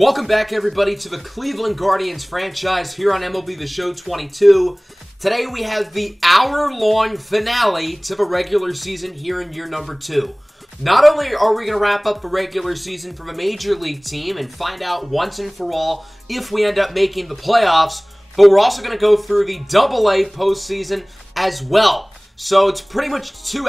Welcome back, everybody, to the Cleveland Guardians franchise here on MLB The Show 22. Today we have the hour-long finale to the regular season here in year number two. Not only are we going to wrap up the regular season from a major league team and find out once and for all if we end up making the playoffs, but we're also going to go through the Double A postseason as well. So it's pretty much two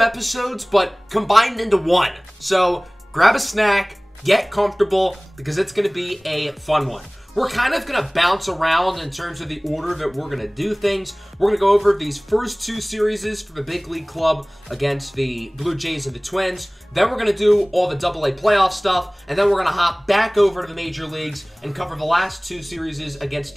episodes, but combined into one. So grab a snack, get comfortable, because it's going to be a fun one. We're kind of going to bounce around in terms of the order that we're going to do things. We're going to go over these first two series for the Big League Club against the Blue Jays and the Twins. Then we're going to do all the Double A playoff stuff, and then we're going to hop back over to the major leagues and cover the last two series against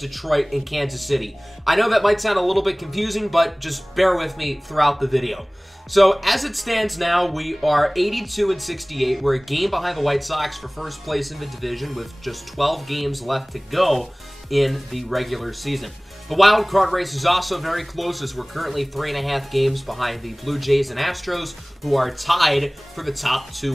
Detroit and Kansas City. I know that might sound a little bit confusing, but just bear with me throughout the video. So as it stands now, we are 82 and 68. We're a game behind the White Sox for first place in the division with just 12 games left to go in the regular season. The wild card race is also very close as we're currently three and a half games behind the Blue Jays and Astros, who are tied for the top two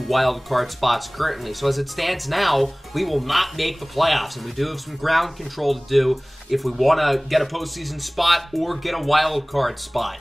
wild card spots currently. So as it stands now, we will not make the playoffs, and we do have some ground control to do if we want to get a postseason spot or get a wild card spot.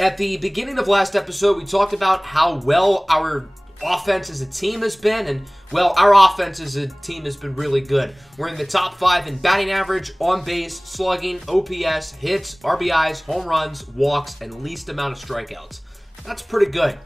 At the beginning of last episode, we talked about how well our offense as a team has been, and well, our offense as a team has been really good. We're in the top five in batting average, on base, slugging, OPS, hits, RBIs, home runs, walks, and least amount of strikeouts. That's pretty good.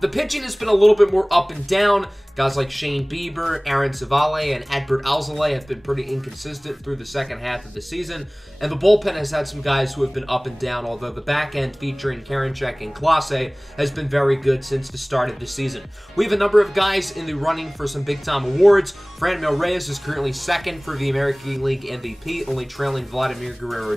The pitching has been a little bit more up and down. Guys like Shane Bieber, Aaron Civale, and Adbert Alzolay have been pretty inconsistent through the second half of the season, and the bullpen has had some guys who have been up and down, although the back end featuring Karinchak and Clase has been very good since the start of the season. We have a number of guys in the running for some big-time awards. Franmil Reyes is currently second for the American League MVP, only trailing Vladimir Guerrero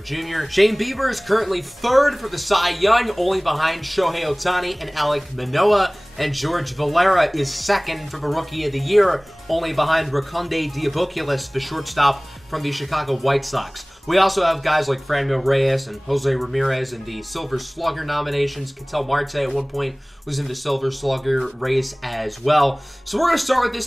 Jr. Shane Bieber is currently third for the Cy Young, only behind Shohei Ohtani and Alek Manoah and George Valera is second for the Rookie of the Year, only behind Raconde Diaboculis, the shortstop from the Chicago White Sox. We also have guys like Franmil Reyes and Jose Ramirez in the Silver Slugger nominations. Ketel Marte at one point was in the Silver Slugger race as well. So we're going to start with this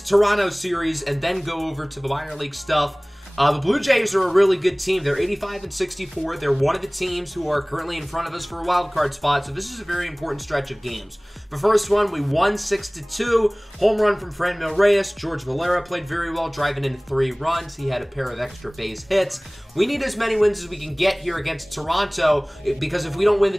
Toronto series and then go over to the minor league stuff. Uh, the Blue Jays are a really good team. They're 85 and 64. They're one of the teams who are currently in front of us for a wild card spot. So this is a very important stretch of games. The first one, we won 6 to 2. Home run from Franmil Reyes. George Valera played very well, driving in three runs. He had a pair of extra base hits. We need as many wins as we can get here against Toronto because if we don't win the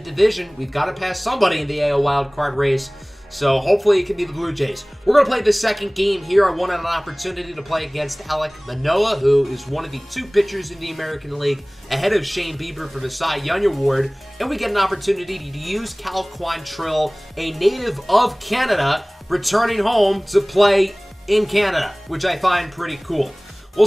division, we've got to pass somebody in the AL wild card race. So hopefully it can be the Blue Jays. We're going to play the second game here. I wanted an opportunity to play against Alek Manoah, who is one of the two pitchers in the American League ahead of Shane Bieber for the Cy Young Award. And we get an opportunity to use Cal Quantrill, a native of Canada, returning home to play in Canada, which I find pretty cool. We'll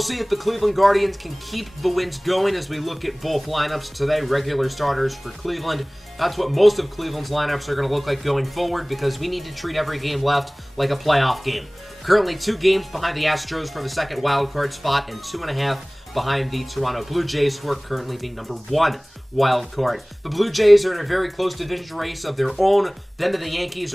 see if the Cleveland Guardians can keep the wins going as we look at both lineups today. Regular starters for Cleveland that's what most of Cleveland's lineups are going to look like going forward because we need to treat every game left like a playoff game. Currently two games behind the Astros for the second wild card spot and two and a half behind the Toronto Blue Jays, who are currently the number one wild card. The Blue Jays are in a very close division race of their own. Them and the Yankees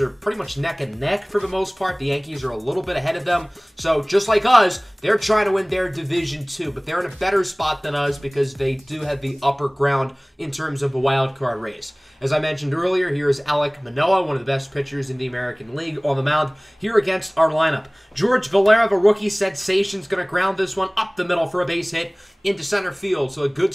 are pretty much neck and neck for the most part. The Yankees are a little bit ahead of them. So just like us, they're trying to win their division too, but they're in a better spot than us because they do have the upper ground in terms of the wild card race. As I mentioned earlier, here is Alec Manoah, one of the best pitchers in the American League, on the mound here against our lineup. George Valera, the rookie sensation, is going to ground this one up the middle for a base hit into center field. So a good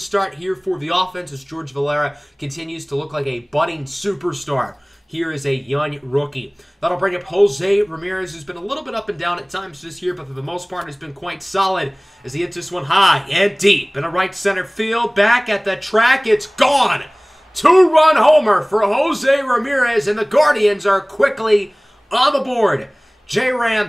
start here for the offense as George Valera continues to look like a budding superstar. Here is a young rookie. That'll bring up Jose Ramirez, who's been a little bit up and down at times this year, but for the most part has been quite solid as he hits this one high and deep in a right center field. Back at the track, it's gone. Two-run homer for Jose Ramirez, and the Guardians are quickly on the board. J-Ram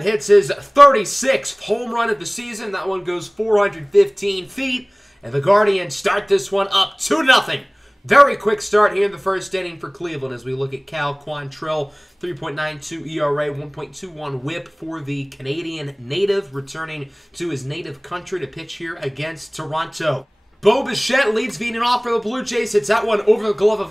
hits his 36th home run of the season. That one goes 415 feet. And the Guardians start this one up 2-0. Very quick start here in the first inning for Cleveland as we look at Cal Quantrill. 3.92 ERA, 1.21 whip for the Canadian native, returning to his native country to pitch here against Toronto. Bo Bichette leads Vegan off for the Blue Jays. Hits that one over the glove of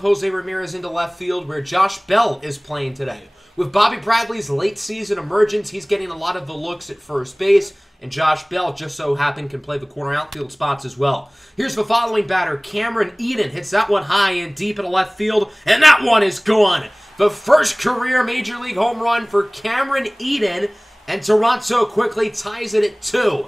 Jose Ramirez into left field where Josh Bell is playing today. With Bobby Bradley's late season emergence, he's getting a lot of the looks at first base and Josh Bell just so happened can play the corner outfield spots as well. Here's the following batter. Cameron Eden hits that one high and deep in left field, and that one is gone. The first career Major League home run for Cameron Eden, and Toronto quickly ties it at two.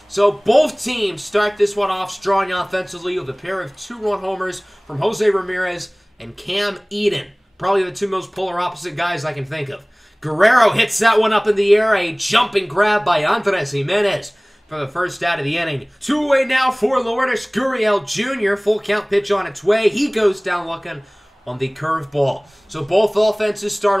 So both teams start this one off strong offensively with a pair of two-run homers from Jose Ramirez and Cam Eden. Probably the two most polar opposite guys I can think of. Guerrero hits that one up in the air, a jumping grab by Andres Gimenez for the first out of the inning. Two away now for Lourdes Gurriel Jr. Full count pitch on its way. He goes down looking on the curveball. So both offenses start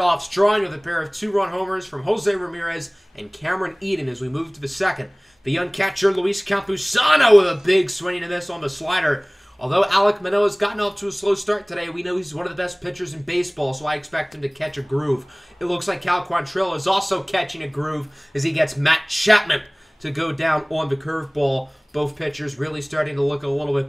off strong with a pair of two-run homers from Jose Ramirez and Cameron Eden as we move to the second. The young catcher Luis Campusano with a big swing into this on the slider. Although Alek Manoah's gotten off to a slow start today, we know he's one of the best pitchers in baseball, so I expect him to catch a groove. It looks like Cal Quantrill is also catching a groove as he gets Matt Chapman to go down on the curveball. Both pitchers really starting to look a little bit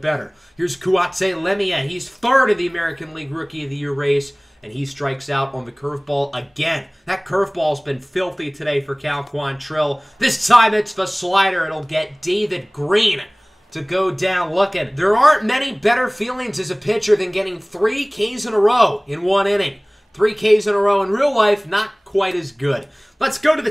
better. Here's Kuatse Lemia. He's third in the American League Rookie of the Year race, and he strikes out on the curveball again. That curveball's been filthy today for Cal Quantrill. This time it's the slider. It'll get David Green to go down looking. There aren't many better feelings as a pitcher than getting three Ks in a row in one inning. Three Ks in a row in real life, not quite as good. Let's go to the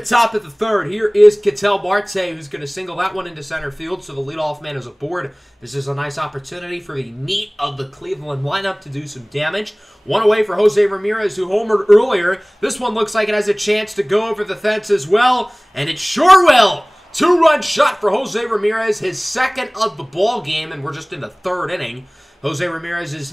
top of the third. Here is Ketel Marte, who's going to single that one into center field, so the leadoff man is aboard. This is a nice opportunity for the meat of the Cleveland lineup to do some damage. One away for Jose Ramirez, who homered earlier. This one looks like it has a chance to go over the fence as well, and it sure will. Two-run shot for Jose Ramirez, his second of the ball game, and we're just in the third inning. Jose Ramirez is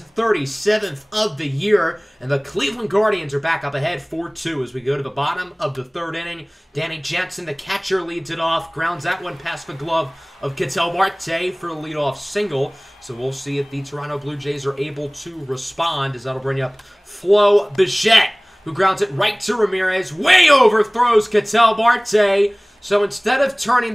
37th of the year, and the Cleveland Guardians are back up ahead 4-2 as we go to the bottom of the third inning. Danny Jansen, the catcher, leads it off, grounds that one past the glove of Ketel Marte for a leadoff single. So we'll see if the Toronto Blue Jays are able to respond, as that'll bring up Flo Bichette, who grounds it right to Ramirez, way overthrows Ketel Marte. So instead of turning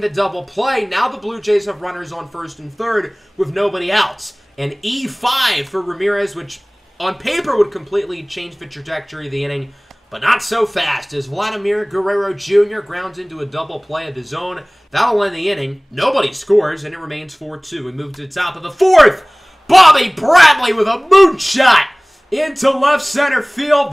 the double play, now the Blue Jays have runners on first and third with nobody else. An E5 for Ramirez, which on paper would completely change the trajectory of the inning, but not so fast as Vladimir Guerrero Jr. grounds into a double play of his own. That'll end the inning. Nobody scores, and it remains 4-2. We move to the top of the fourth. Bobby Bradley with a moonshot into left center field.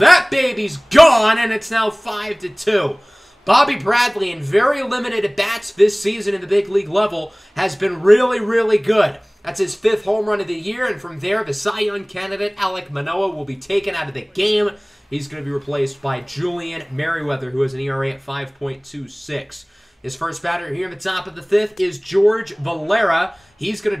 That baby's gone, and it's now 5-2. Bobby Bradley, in very limited at bats this season in the big league level, has been really, really good. That's his fifth home run of the year, and from there, the Cy Young candidate, Alek Manoah will be taken out of the game. He's going to be replaced by Julian Merryweather, who has an ERA at 5.26. His first batter here in the top of the fifth is George Valera. He's going to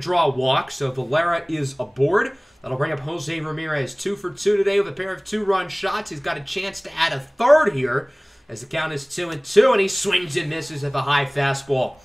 draw a walk, so Valera is aboard. That'll bring up Jose Ramirez. Two for two today with a pair of two-run shots. He's got a chance to add a third here as the count is 2 and 2, and he swings and misses at the high fastball.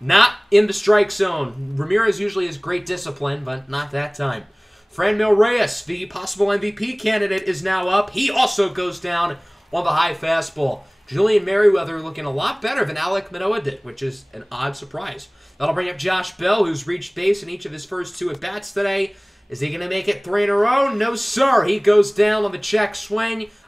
Not in the strike zone. Ramirez usually has great discipline, but not that time. Franmil Reyes, the possible MVP candidate, is now up. He also goes down on the high fastball. Julian Merryweather looking a lot better than Alec Manoah did, which is an odd surprise. That'll bring up Josh Bell, who's reached base in each of his first two at-bats today. Is he going to make it three in a row? No, sir. He goes down on the check swing.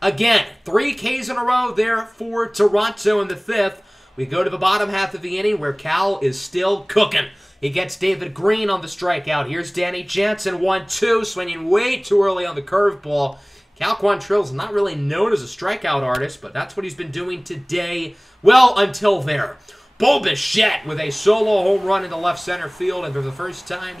Again, three Ks in a row there for Toronto in the fifth. We go to the bottom half of the inning where Cal is still cooking. He gets David Green on the strikeout. Here's Danny Jansen, 1-2, swinging way too early on the curveball. Cal Quantrill's not really known as a strikeout artist, but that's what he's been doing today. Well, until there. Bo Bichette with a solo home run into left center field, and for the first time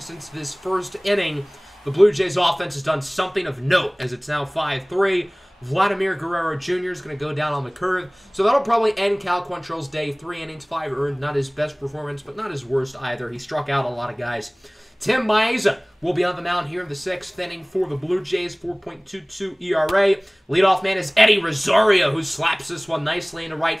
since this first inning, the Blue Jays offense has done something of note as it's now 5-3. Vladimir Guerrero Jr. is going to go down on the curve. So that'll probably end Cal Quantrill's day. Three innings, five earned. Not his best performance, but not his worst either. He struck out a lot of guys. Tim Mayza will be on the mound here in the sixth inning for the Blue Jays, 4.22 ERA. Leadoff man is Eddie Rosario, who slaps this one nicely into right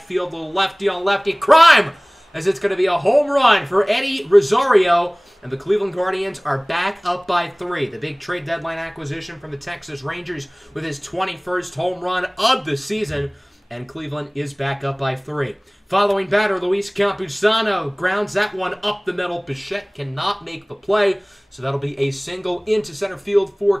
field. Little lefty on lefty. Crime! As it's going to be a home run for Eddie Rosario. And the Cleveland Guardians are back up by three. The big trade deadline acquisition from the Texas Rangers with his 21st home run of the season. And Cleveland is back up by three. Following batter, Luis Campusano grounds that one up the middle. Bichette cannot make the play, so that'll be a single into center field for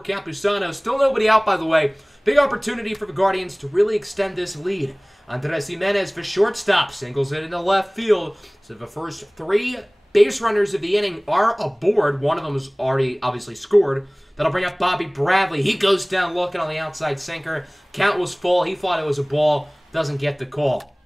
Campusano. Still nobody out, by the way. Big opportunity for the Guardians to really extend this lead. Andres Gimenez for shortstop. Singles it into left field. So the first three base runners of the inning are aboard. One of them has already obviously scored. That'll bring up Bobby Bradley. He goes down looking on the outside sinker. Count was full. He thought it was a ball. Doesn't get the call.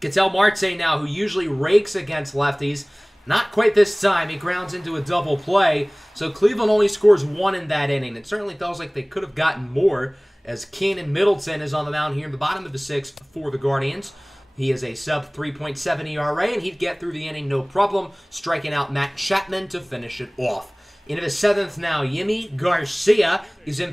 Ketel Marte now, who usually rakes against lefties. Not quite this time. He grounds into a double play. So Cleveland only scores one in that inning. It certainly feels like they could have gotten more as Keynan Middleton is on the mound here in the bottom of the sixth for the Guardians. He is a sub 3.7 ERA, and he'd get through the inning no problem, striking out Matt Chapman to finish it off. Into the seventh now, Yimi Garcia is in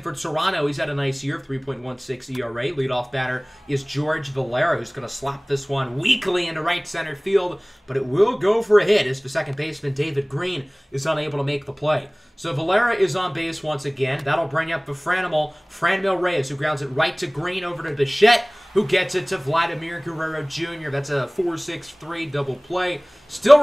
for Toronto. He's had a nice year, 3.16 ERA. Leadoff batter is George Valera, who's going to slap this one weakly into right center field, but it will go for a hit as the second baseman David Green is unable to make the play. So Valera is on base once again. That'll bring up the Franimal, Franmil Reyes, who grounds it right to Green over to Bichette, who gets it to Vladimir Guerrero Jr. That's a 4-6-3 double play. Still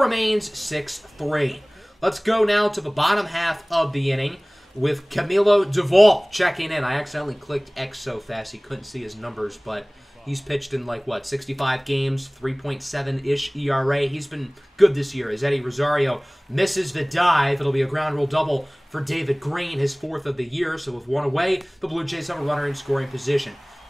remains 6-3. Let's go now to the bottom half of the inning with Camilo Doval checking in. I accidentally clicked X so fast he couldn't see his numbers, but he's pitched in like what 65 games, 3.7-ish ERA. He's been good this year as Eddie Rosario misses the dive. It'll be a ground rule double for David Green, his fourth of the year. So with one away, the Blue Jays have a runner in scoring position.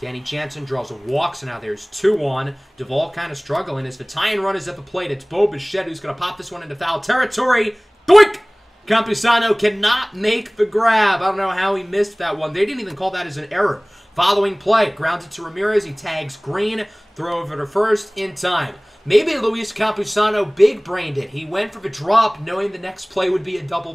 Danny Jansen draws a walk, so now there's two on. Doval kind of struggling as the tying run is at the plate. It's Bo Bichette who's going to pop this one into foul territory. Doink! Campusano cannot make the grab. I don't know how he missed that one. They didn't even call that as an error. Following play, grounded to Ramirez. He tags Green. Throw over to first in time. Maybe Luis Campusano big-brained it. He went for the drop knowing the next play would be a double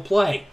play.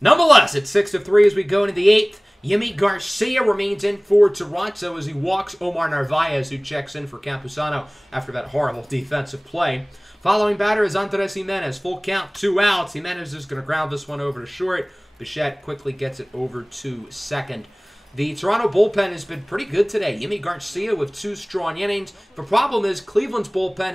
Nonetheless, it's 6 to 3 as we go into the 8th. Yimi Garcia remains in for Toronto as he walks Omar Narvaez, who checks in for Campusano after that horrible defensive play. Following batter is Andres Gimenez. Full count, two outs. Gimenez is going to ground this one over to short. Bichette quickly gets it over to second. The Toronto bullpen has been pretty good today. Yimi Garcia with two strong innings. The problem is Cleveland's bullpen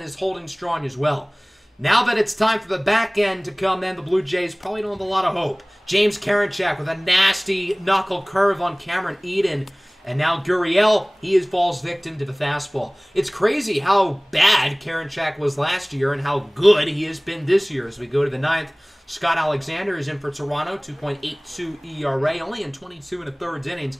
is holding strong as well. Now that it's time for the back end to come in, the Blue Jays probably don't have a lot of hope. James Karinchak with a nasty knuckle curve on Cameron Eden. And now Gurriel, he is falls victim to the fastball. It's crazy how bad Karinchak was last year and how good he has been this year as we go to the ninth. Scott Alexander is in for Toronto, 2.82 ERA, only in 22 and a third innings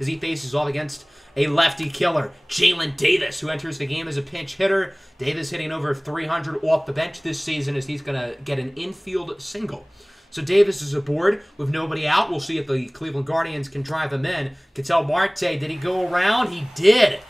as he faces off against a lefty killer, Jaylin Davis, who enters the game as a pinch hitter. Davis hitting over 300 off the bench this season as he's going to get an infield single. So Davis is aboard with nobody out. We'll see if the Cleveland Guardians can drive him in. Ketel Marte, did he go around? He did.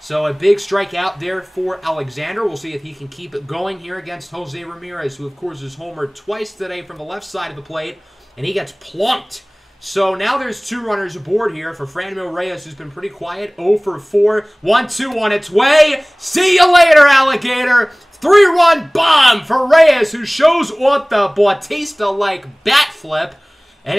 So a big strikeout there for Alexander. We'll see if he can keep it going here against Jose Ramirez, who of course is homered twice today from the left side of the plate, and he gets plunked. So now there's two runners aboard here for Franmil Reyes, who's been pretty quiet. 0 for 4. 1-2 on its way. See you later, alligator. Three-run bomb for Reyes, who shows what the Bautista-like bat flip. And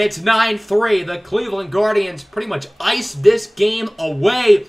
it's 9-3. The Cleveland Guardians pretty much ice this game away.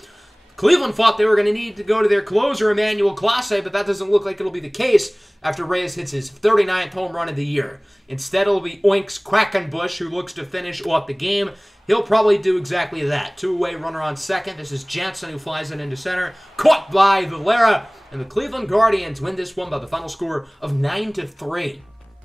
Cleveland thought they were going to need to go to their closer, Emmanuel Clase, but that doesn't look like it'll be the case after Reyes hits his 39th home run of the year. Instead, it'll be Oinks Quackenbush, who looks to finish off the game. He'll probably do exactly that. Two-away runner on second. This is Jansen, who flies it into center. Caught by Valera. And the Cleveland Guardians win this one by the final score of 9 to 3.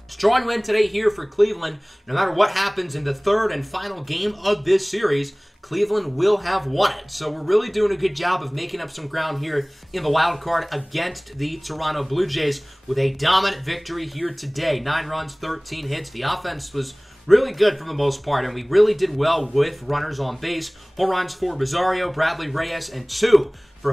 Strong win today here for Cleveland. No matter what happens in the third and final game of this series, Cleveland will have won it. So we're really doing a good job of making up some ground here in the wild card against the Toronto Blue Jays with a dominant victory here today. Nine runs, 13 hits. The offense was really good for the most part, and we really did well with runners on base. Home runs for Rosario, Bradley Reyes, and two for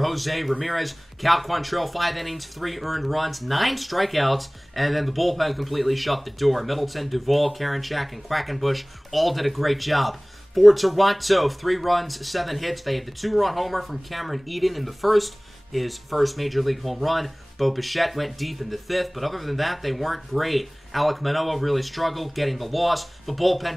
Jose Ramirez. Cal Quantrill, five innings, three earned runs, nine strikeouts, and then the bullpen completely shut the door. Middleton, Doval, Karinchak, and Quackenbush all did a great job. For Toronto, three runs, seven hits. They had the two-run homer from Cameron Eden in the first, his first major league home run. Bo Bichette went deep in the fifth, but other than that, they weren't great. Alec Manoah really struggled getting the loss. The bullpen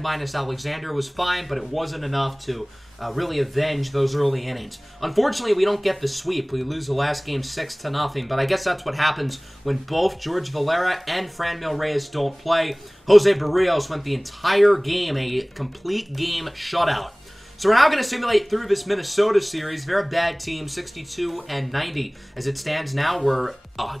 minus Alexander was fine, but it wasn't enough to uh, really avenge those early innings. Unfortunately, we don't get the sweep. We lose the last game 6 to nothing, but I guess that's what happens when both George Valera and Franmil Reyes don't play. Jose Berrios went the entire game, a complete game shutout. So we're now going to simulate through this Minnesota series. Very bad team, 62 and 90. As it stands now, we're a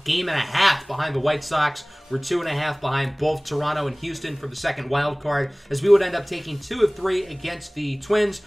game and a half behind the White Sox. We're two and a half behind both Toronto and Houston for the second wild card, as we would end up taking two of three against the Twins.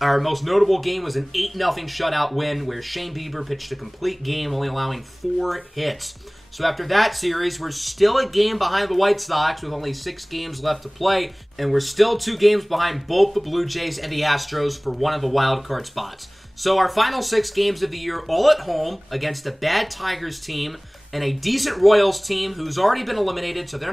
Our most notable game was an 8 0 shutout win where Shane Bieber pitched a complete game, only allowing four hits. So after that series, we're still a game behind the White Sox with only six games left to play, and we're still two games behind both the Blue Jays and the Astros for one of the wild card spots. So our final six games of the year, all at home against a bad Tigers team and a decent Royals team who's already been eliminated, so they're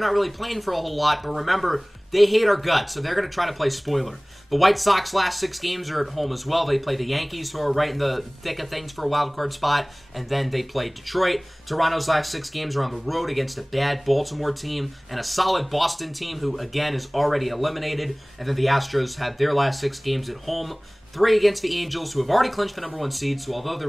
not really playing for a whole lot. But remember, they hate our guts, so they're going to try to play spoiler. The White Sox last six games are at home as well. They play the Yankees, who are right in the thick of things for a wild card spot, and then they play Detroit. Toronto's last six games are on the road against a bad Baltimore team and a solid Boston team, who again is already eliminated. And then the Astros had their last six games at home Three against the Angels, who have already clinched the number one seed, so although they're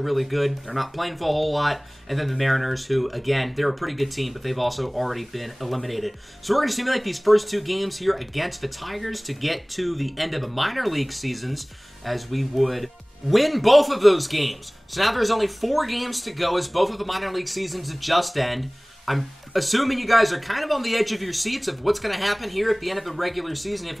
really good, they're not playing for a whole lot. And then the Mariners, who, again, they're a pretty good team, but they've also already been eliminated. So we're going to simulate these first two games here against the Tigers to get to the end of the minor league seasons, as we would win both of those games. So now there's only four games to go as both of the minor league seasons have just end. I'm assuming you guys are kind of on the edge of your seats of what's going to happen here at the end of the regular season if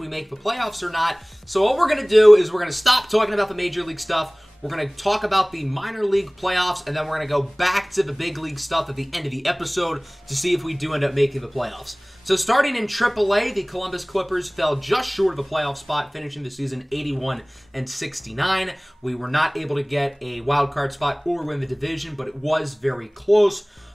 we make the playoffs or not. So what we're going to do is we're going to stop talking about the major league stuff. We're going to talk about the minor league playoffs, and then we're going to go back to the big league stuff at the end of the episode to see if we do end up making the playoffs. So starting in AAA, the Columbus Clippers fell just short of the playoff spot, finishing the season 81 and 69. We were not able to get a wild card spot or win the division, but it was very close.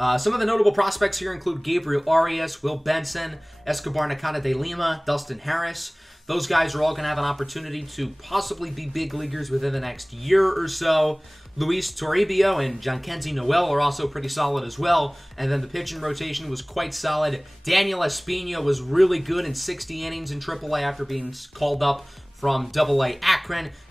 Uh, some of the notable prospects here include Gabriel Arias, Will Benson, Escobar Nakata de Lima, Dustin Harris. Those guys are all going to have an opportunity to possibly be big leaguers within the next year or so. Luis Toribio and Jhonkensy Noel are also pretty solid as well. And then the pitching rotation was quite solid. Daniel Espino was really good in 60 innings in AAA after being called up from Double A Akron.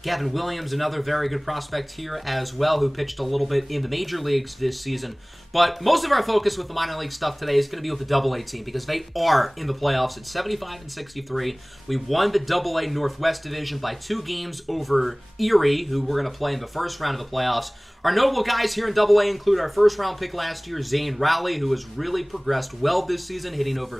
Gavin Williams, another very good prospect here as well, who pitched a little bit in the major leagues this season. But most of our focus with the minor league stuff today is going to be with the Double A team because they are in the playoffs at 75 and 63. We won the Double A Northwest Division by two games over Erie, who we're going to play in the first round of the playoffs. Our notable guys here in Double A include our first round pick last year, Zane Rowley, who has really progressed well this season, hitting over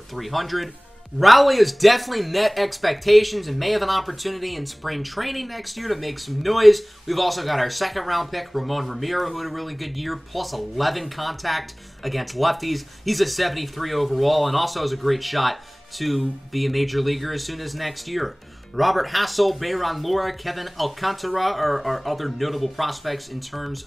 300. Rowley has definitely met expectations and may have an opportunity in spring training next year to make some noise. We've also got our second round pick, Ramon Ramiro, who had a really good year, plus 11 contact against lefties. He's a 73 overall and also has a great shot to be a major leaguer as soon as next year. Robert Hassell, Bayron Lora, Kevin Alcantara are, are other notable prospects in terms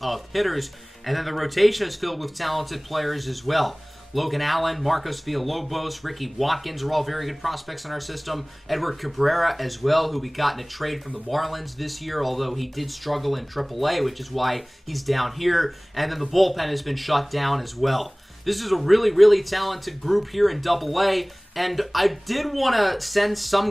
of hitters. And then the rotation is filled with talented players as well. Logan Allen, Marcos Villalobos, Ricky Watkins are all very good prospects in our system. Edward Cabrera as well, who we got in a trade from the Marlins this year, although he did struggle in AAA, which is why he's down here. And then the bullpen has been shut down as well. This is a really, really talented group here in AA, and I did want to send some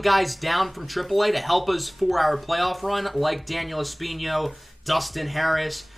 guys down from AAA to help us for our playoff run, like Daniel Espino, Dustin Harris,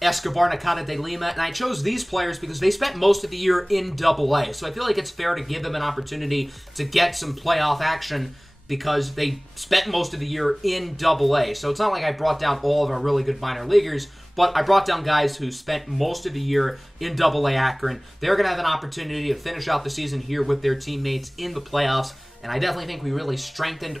Escobar, Nakata de Lima, and I chose these players because they spent most of the year in Double A. So I feel like it's fair to give them an opportunity to get some playoff action because they spent most of the year in Double A. So it's not like I brought down all of our really good minor leaguers, but I brought down guys who spent most of the year in Double A Akron. They're going to have an opportunity to finish out the season here with their teammates in the playoffs and I definitely think we really strengthened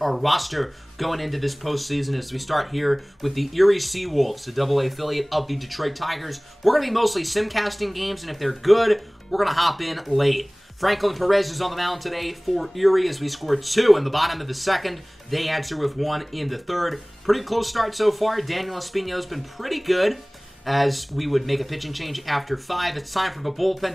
our roster going into this postseason as we start here with the Erie Seawolves, the double A affiliate of the Detroit Tigers. We're going to be mostly simcasting games, and if they're good, we're going to hop in late. Franklin Perez is on the mound today for Erie as we score two in the bottom of the second. They answer with one in the third. Pretty close start so far. Daniel Espino has been pretty good as we would make a pitching change after five. It's time for the bullpen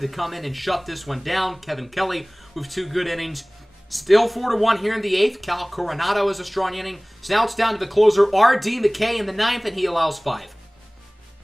to come in and shut this one down. Kevin Kelly with two good innings. Still 4 to 1 here in the eighth. Cal Coronado is a strong inning. So now it's down to the closer, R.D. McKay, in the ninth, and he allows five.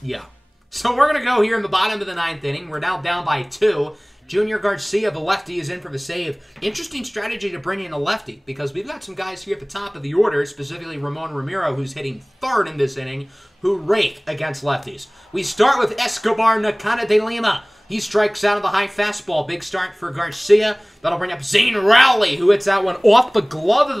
Yeah. So we're going to go here in the bottom of the ninth inning. We're now down by two. Junior Garcia, the lefty, is in for the save. Interesting strategy to bring in a lefty because we've got some guys here at the top of the order, specifically Ramon Ramiro, who's hitting third in this inning, who rake against lefties. We start with Escobar Nakata de Lima. He strikes out of the high fastball. Big start for Garcia. That'll bring up Zane Rowley, who hits that one off the glove of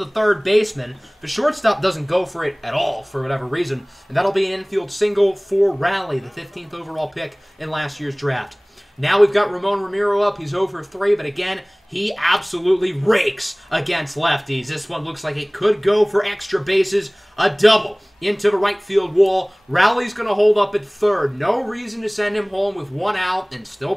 the third baseman. The shortstop doesn't go for it at all for whatever reason. And that'll be an infield single for Rowley, the 15th overall pick in last year's draft. Now we've got Ramon Ramiro up. He's over 3, but again, he absolutely rakes against lefties. This one looks like it could go for extra bases. A double into the right field wall. Rowley's going to hold up at third. No reason to send him home with one out and still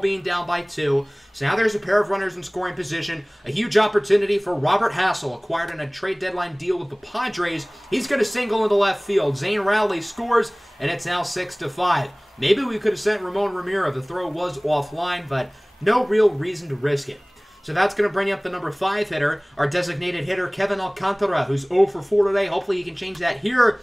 being down by two. So now there's a pair of runners in scoring position. A huge opportunity for Robert Hassell, acquired in a trade deadline deal with the Padres. He's going to single into left field. Zane Rowley scores, and it's now 6 to 5. Maybe we could have sent Ramon Ramiro. The throw was offline, but no real reason to risk it. So that's going to bring up the number five hitter, our designated hitter, Kevin Alcantara, who's 0 for 4 today. Hopefully he can change that here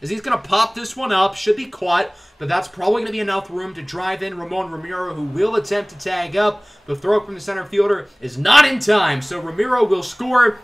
as he's going to pop this one up. Should be caught, but that's probably going to be enough room to drive in Ramon Ramiro, who will attempt to tag up. The throw from the center fielder is not in time, so Ramiro will score,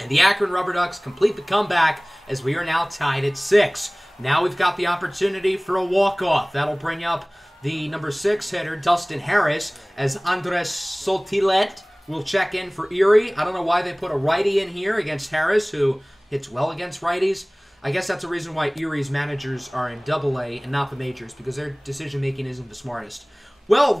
and the Akron Rubber Ducks complete the comeback as we are now tied at six. Now we've got the opportunity for a walk-off. That'll bring up the number six hitter, Dustin Harris, as Andres Sotilet will check in for Erie. I don't know why they put a righty in here against Harris, who hits well against righties. I guess that's the reason why Erie's managers are in Double A and not the majors, because their decision making isn't the smartest. Well,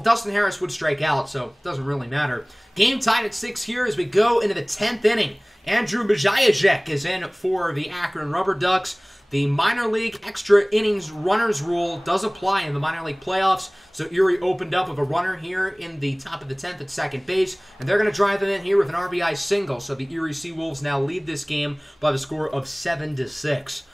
Dustin Harris would strike out, so it doesn't really matter. Game tied at six here as we go into the 10th inning. Andrew Majajek is in for the Akron Rubber Ducks. The minor league extra innings runners rule does apply in the minor league playoffs. So Erie opened up with a runner here in the top of the 10th at second base, and they're going to drive them in here with an RBI single. So the Erie Seawolves now lead this game by the score of 7 to 6.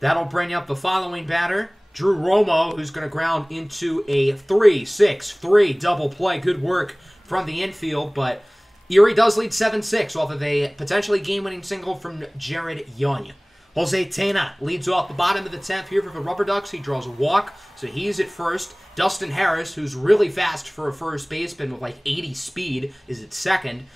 That'll bring up the following batter, Drew Romo, who's going to ground into a 3 6 3 double play. Good work from the infield, but Erie does lead 7 6 off of a potentially game winning single from Jared Young. Jose Tena leads off the bottom of the 10th here for the Rubber Ducks. He draws a walk, so he's at first. Dustin Harris, who's really fast for a first baseman with like 80 speed, is at second.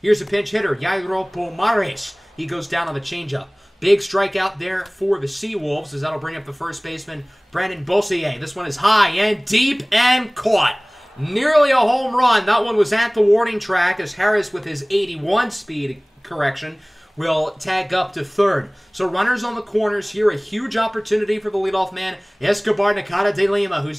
Here's a pinch hitter, Jairo Pomares. He goes down on the changeup. Big strikeout there for the Seawolves, as that'll bring up the first baseman, Brandon Bossier. This one is high and deep and caught. Nearly a home run. That one was at the warning track as Harris, with his 81 speed correction, will tag up to third. So runners on the corners here, a huge opportunity for the leadoff man, Escobar Nakata de Lima, who's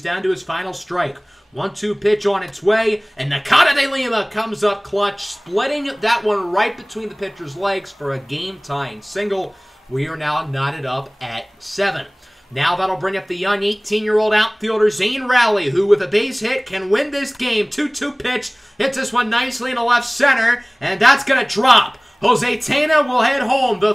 down to his final strike. One-two pitch on its way, and Nakata de Lima comes up clutch, splitting that one right between the pitcher's legs for a game-tying single. We are now knotted up at seven. Now that'll bring up the young 18-year-old outfielder Zane Rowley, who with a base hit can win this game. 2-2 pitch, hits this one nicely in the left center, and that's going to drop. Jose Tena will head home. The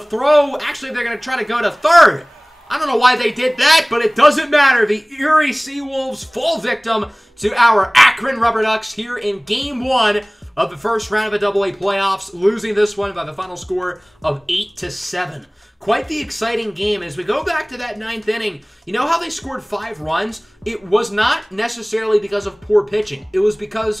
throw, actually, they're going to try to go to third. I don't know why they did that, but it doesn't matter. The Erie Seawolves fall victim to our Akron Rubber Ducks here in game one of the first round of the Double A playoffs, losing this one by the final score of 8 to 7. Quite the exciting game. As we go back to that ninth inning, you know how they scored five runs? It was not necessarily because of poor pitching. It was because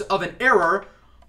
of an error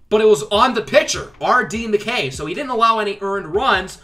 but it was on the pitcher, R.D. McKay. So he didn't allow any earned runs,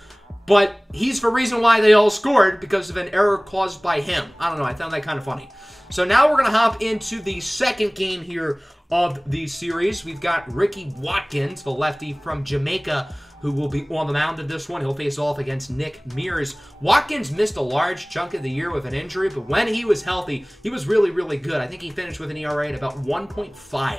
but he's the reason why they all scored because of an error caused by him. I don't know. I found that kind of funny. So now we're going to hop into the second game here of the series. We've got Ricky Watkins, the lefty from Jamaica, who will be on the mound in this one. He'll face off against Nick Mears. Watkins missed a large chunk of the year with an injury, but when he was healthy, he was really, really good. I think he finished with an ERA at about 1.5.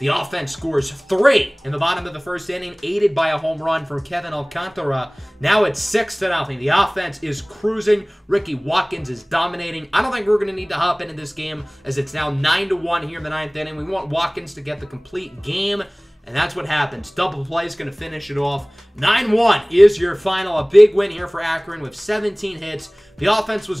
The offense scores three in the bottom of the first inning, aided by a home run from Kevin Alcantara. Now it's six to nothing. The offense is cruising. Ricky Watkins is dominating. I don't think we're going to need to hop into this game as it's now nine to one here in the ninth inning. We want Watkins to get the complete game. And that's what happens. Double play is going to finish it off. 9-1 is your final. A big win here for Akron with 17 hits. The offense was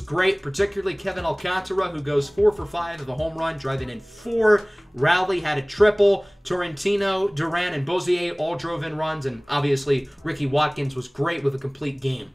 great, particularly Kevin Alcantara, who goes 4 for 5 of the home run, driving in 4. Rowley had a triple. Torrentino, Duran, and Bozier all drove in runs. And obviously, Ricky Watkins was great with a complete game.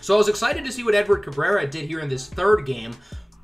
So I was excited to see what Edward Cabrera did here in this third game.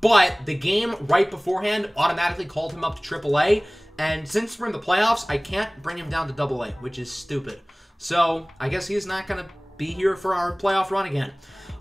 But the game right beforehand automatically called him up to AAA, And since we're in the playoffs, I can't bring him down to double A, which is stupid. So I guess he's not going to be here for our playoff run again.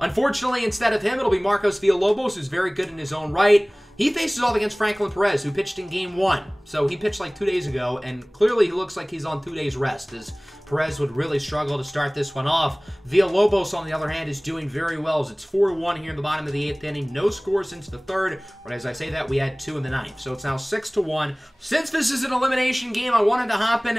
Unfortunately, instead of him, it'll be Marcos Villalobos, who's very good in his own right. He faces off against Franklin Perez, who pitched in game one. So he pitched like two days ago, and clearly he looks like he's on two days rest, as Perez would really struggle to start this one off. Villalobos, on the other hand, is doing very well, as it's 4-1 here in the bottom of the eighth inning. No score since the third, but as I say that, we had two in the ninth. So it's now 6-1. Since this is an elimination game, I wanted to hop in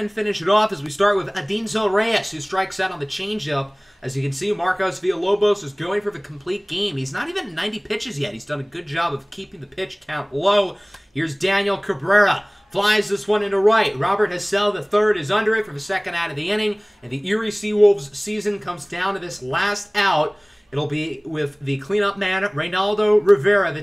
and finish it off as we start with Adinso Reyes, who strikes out on the changeup. As you can see, Marcos Villalobos is going for the complete game. He's not even 90 pitches yet. He's done a good job of keeping the pitch count low. Here's Daniel Cabrera. Flies this one into right. Robert Hassell, the third, is under it for the second out of the inning. And the Erie Seawolves season comes down to this last out. It'll be with the cleanup man, Reynaldo Rivera, the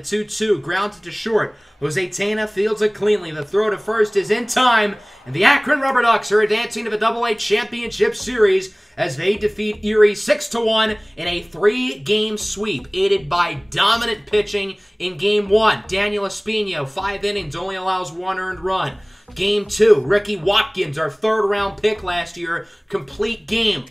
2-2, grounded to short. Jose Tena fields it cleanly. The throw to first is in time, and the Akron Rubber Ducks are advancing to the Double-A Championship Series as they defeat Erie 6-1 in a three-game sweep, aided by dominant pitching in Game 1. Daniel Espino, five innings, only allows one earned run. Game two, Ricky Watkins, our third round pick last year, complete game,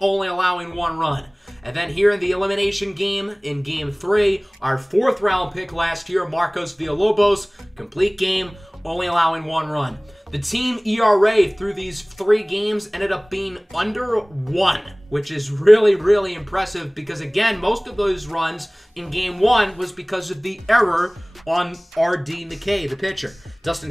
only allowing one run. And then here in the elimination game, in game three, our fourth round pick last year, Marcos Villalobos, complete game, only allowing one run. The team ERA through these three games ended up being under one, which is really, really impressive because, again, most of those runs in game one was because of the error on R.D. McKay, the pitcher. Dustin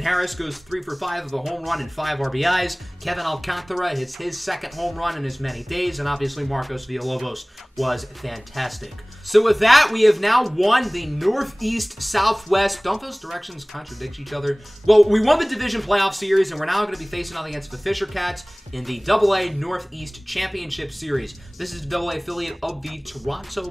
Harris goes three for five of a home run and five RBIs. Kevin Alcantara hits his second home run in as many days, and obviously Marcos Villalobos was fantastic. So with that, we have now won the Northeast Southwest. Don't those directions contradict each other? Well, we won the division playoff series, and we're now going to be facing off against the Fisher Cats in the AA Northeast Championship Series. This is the AA affiliate of the Toronto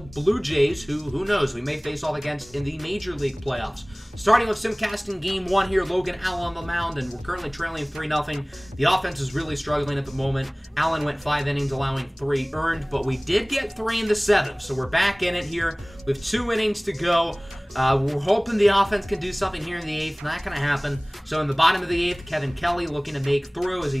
Blue Jays, who, who knows, we may face off against in the Major League playoffs. Starting with Simcast in game one here, Logan Allen on the mound, and we're currently trailing 3-0. The offense is really struggling at the moment. Allen went five innings, allowing three earned, but we did get three in the seventh, so we're back in it here with two innings to go. Uh, we're hoping the offense can do something here in the eighth. Not going to happen. So in the bottom of the eighth, Kevin Kelly looking to make through as he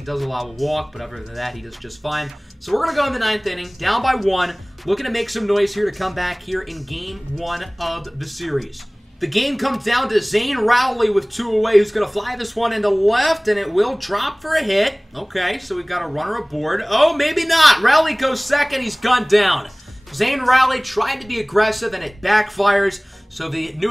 does allow a walk, but other than that, he does just fine. So we're going to go in the ninth inning, down by one, looking to make some noise here to come back here in game one of the series. The game comes down to Zane Rowley with two away, who's going to fly this one into left, and it will drop for a hit. Okay, so we've got a runner aboard. Oh, maybe not. Rowley goes second. He's gunned down. Zane Rowley tried to be aggressive, and it backfires. So the New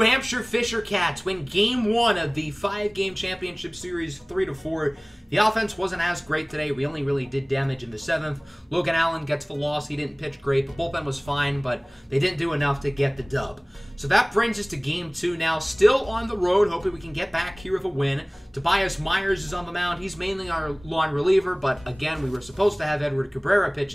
Hampshire Fisher Cats win Game One of the five-game championship series, three to four. The offense wasn't as great today. We only really did damage in the seventh. Logan Allen gets the loss. He didn't pitch great. The bullpen was fine, but they didn't do enough to get the dub. So that brings us to game two now. Still on the road. Hoping we can get back here with a win. Tobias Myers is on the mound. He's mainly our long reliever, but again, we were supposed to have Edward Cabrera pitch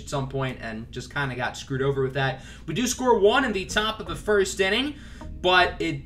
at some point and just kind of got screwed over with that. We do score one in the top of the first inning, but it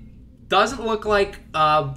doesn't look like uh,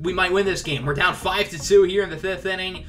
we might win this game. We're down five to two here in the fifth inning.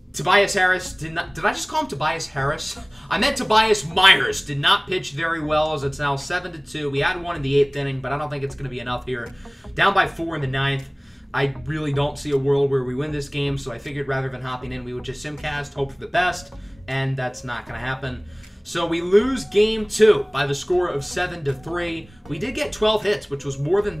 Tobias Harris did not. Did I just call him Tobias Harris? I meant Tobias Myers did not pitch very well as it's now seven to two. We had one in the eighth inning, but I don't think it's going to be enough here. Down by four in the ninth. I really don't see a world where we win this game, so I figured rather than hopping in, we would just simcast, hope for the best, and that's not going to happen. So we lose game two by the score of 7 to 3. We did get 12 hits, which was more than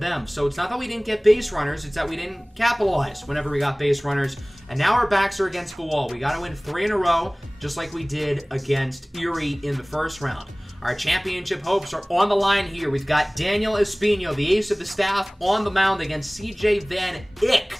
them. So it's not that we didn't get base runners, it's that we didn't capitalize whenever we got base runners. And now our backs are against the wall. We got to win three in a row, just like we did against Erie in the first round. Our championship hopes are on the line here. We've got Daniel Espino, the ace of the staff, on the mound against CJ Van Eyk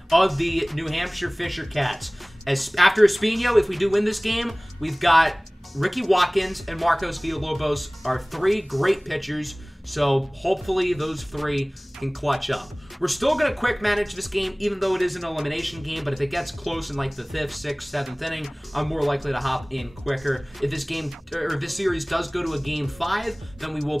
of the New Hampshire Fisher Cats. As after Espino, if we do win this game, we've got Ricky Watkins and Marcos Villalobos are three great pitchers, so hopefully those three can clutch up. We're still going to quick manage this game, even though it is an elimination game, but if it gets close in like the fifth, sixth, seventh inning, I'm more likely to hop in quicker. If this game, or if this series does go to a game five, then we will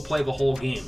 play the whole game.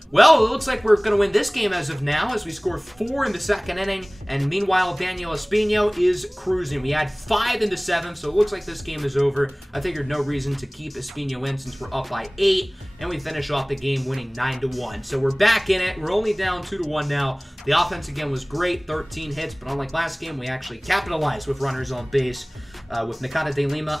Well, it looks like we're going to win this game as of now as we score four in the second inning. And meanwhile, Daniel Espino is cruising. We had five in the seventh, so it looks like this game is over. I figured no reason to keep Espino in since we're up by eight. And we finish off the game winning 9 to 1. So we're back in it. We're only down 2 to 1 now. The offense again was great, 13 hits, but unlike last game, we actually capitalized with runners on base uh, with Nakata de Lima,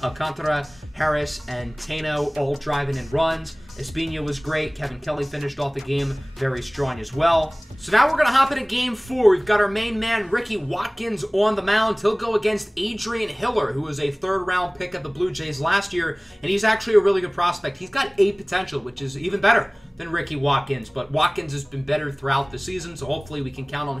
Alcantara, Harris, and Tano all driving in runs. Espino was great. Kevin Kelly finished off the game very strong as well. So now we're going to hop into game four. We've got our main man, Ricky Watkins, on the mound. He'll go against Adrian Hiller, who was a third round pick of the Blue Jays last year, and he's actually a really good prospect. He's got a potential, which is even better than Ricky Watkins, but Watkins has been better throughout the season, so hopefully we can count on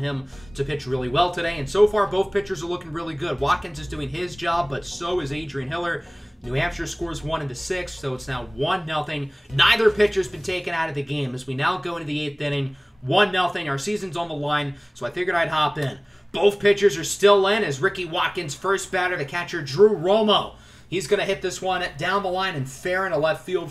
him to pitch really well today. And so far, both pitchers are looking really good. Watkins is doing his job, but so is Adrian Hiller. New Hampshire scores one in the sixth, so it's now one nothing. Neither pitcher's been taken out of the game as we now go into the eighth inning. One nothing. Our season's on the line, so I figured I'd hop in. Both pitchers are still in as Ricky Watkins, first batter, the catcher Drew Romo. He's going to hit this one down the line and fair into left field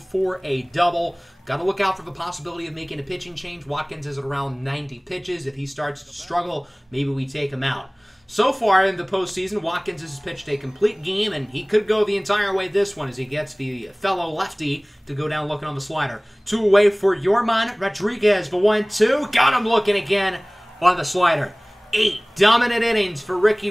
for a double. Got to look out for the possibility of making a pitching change. Watkins is at around 90 pitches. If he starts to struggle, maybe we take him out. So far in the postseason, Watkins has pitched a complete game, and he could go the entire way this one as he gets the fellow lefty to go down looking on the slider. Two away for Yorman Rodriguez. The one, two. Got him looking again on the slider. Eight dominant innings for Ricky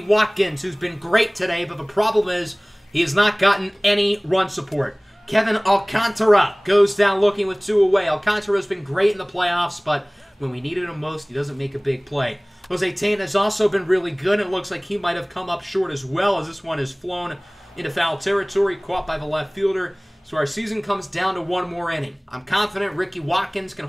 Watkins, who's been great today, but the problem is he has not gotten any run support. Kevin Alcantara goes down looking with two away. Alcantara has been great in the playoffs, but when we needed him most, he doesn't make a big play. Jose Tena has also been really good. It looks like he might have come up short as well as this one is flown into foul territory, caught by the left fielder. So our season comes down to one more inning. I'm confident Ricky Watkins can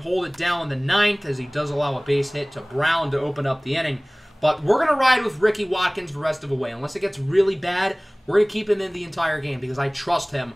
hold it down in the ninth as he does allow a base hit to Brown to open up the inning. But we're going to ride with Ricky Watkins the rest of the way. Unless it gets really bad, we're going to keep him in the entire game because I trust him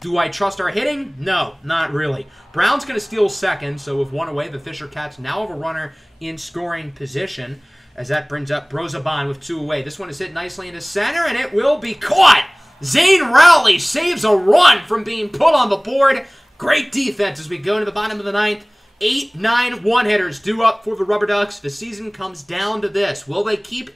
do I trust our hitting? No, not really. Brown's going to steal second, so with one away, the Fisher Cats now have a runner in scoring position as that brings up Brazoban with two away. This one is hit nicely into center, and it will be caught. Zane Rowley saves a run from being put on the board. Great defense as we go into the bottom of the ninth. Eight, nine one-hitters due up for the Rubber Ducks. The season comes down to this. Will they keep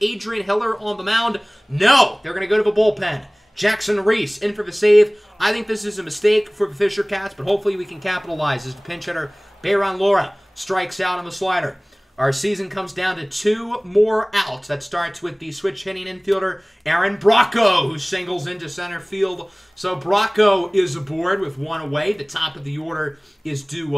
Adrian Hiller on the mound? No. They're going to go to the bullpen. Jackson Reese in for the save. I think this is a mistake for the Fisher Cats, but hopefully we can capitalize as the pinch hitter, Bayron Lora, strikes out on the slider. Our season comes down to two more outs. That starts with the switch hitting infielder, Aaron Bracco, who singles into center field. So Bracco is aboard with one away. The top of the order is due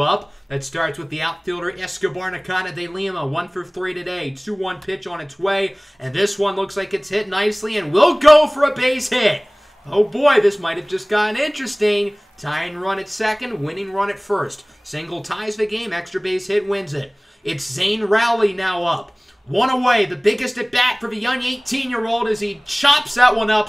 up. That starts with the outfielder, Escobar Nakata de Lima. One for three today. 2 1 pitch on its way. And this one looks like it's hit nicely and will go for a base hit. Oh boy, this might have just gotten interesting. Tying run at second, winning run at first. Single ties the game, extra base hit wins it. It's Zane Rowley now up. One away, the biggest at bat for the young 18 year old as he chops that one up,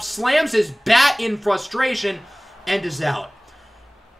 slams his bat in frustration, and is out.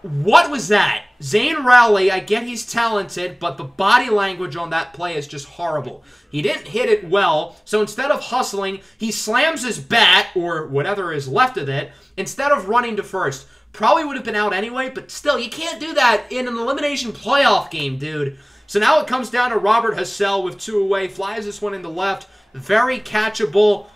What was that? Zane Rowley, I get he's talented, but the body language on that play is just horrible. He didn't hit it well, so instead of hustling, he slams his bat, or whatever is left of it, instead of running to first. Probably would have been out anyway, but still, you can't do that in an elimination playoff game, dude. So now it comes down to Robert Hassell with two away. Flies this one in the left. Very catchable.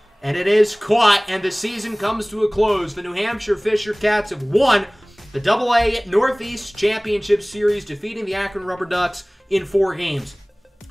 And it is caught. And the season comes to a close. The New Hampshire Fisher Cats have won the Double A Northeast Championship Series, defeating the Akron Rubber Ducks in four games.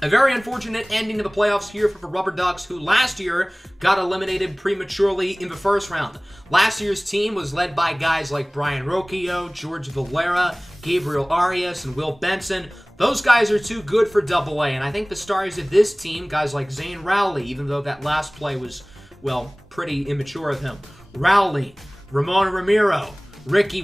A very unfortunate ending to the playoffs here for the Rubber Ducks, who last year got eliminated prematurely in the first round. Last year's team was led by guys like Brayan Rocchio, George Valera, Gabriel Arias, and Will Benson. Those guys are too good for Double A, and I think the stars of this team, guys like Zane Rowley, even though that last play was, well, pretty immature of him. Rowley, Ramon Ramiro, Ricky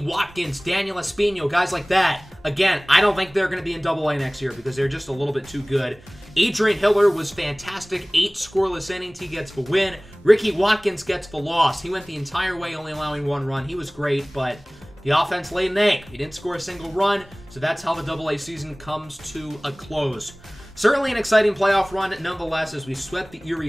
Watkins, Daniel Espino, guys like that. Again, I don't think they're going to be in Double A next year because they're just a little bit too good. Adrian Hiller was fantastic. Eight scoreless innings. He gets the win. Ricky Watkins gets the loss. He went the entire way only allowing one run. He was great, but the offense laid an egg. He didn't score a single run, so that's how the Double A season comes to a close. Certainly an exciting playoff run, nonetheless, as we swept the Erie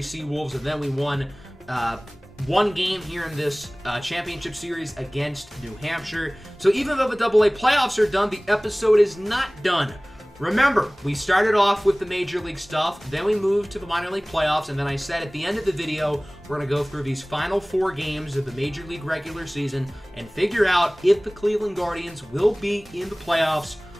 Seawolves and then we won uh, one game here in this uh, championship series against New Hampshire. So even though the Double A playoffs are done, the episode is not done. Remember, we started off with the Major League stuff, then we moved to the minor league playoffs, and then I said at the end of the video, we're going to go through these final four games of the Major League regular season and figure out if the Cleveland Guardians will be in the playoffs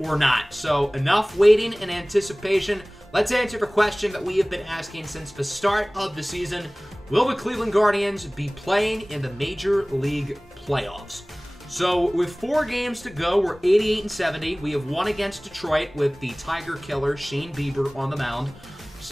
or not. So, enough waiting and anticipation. Let's answer the question that we have been asking since the start of the season. Will the Cleveland Guardians be playing in the Major League playoffs? So with four games to go, we're 88 and 70. We have one against Detroit with the Tiger Killer Shane Bieber on the mound.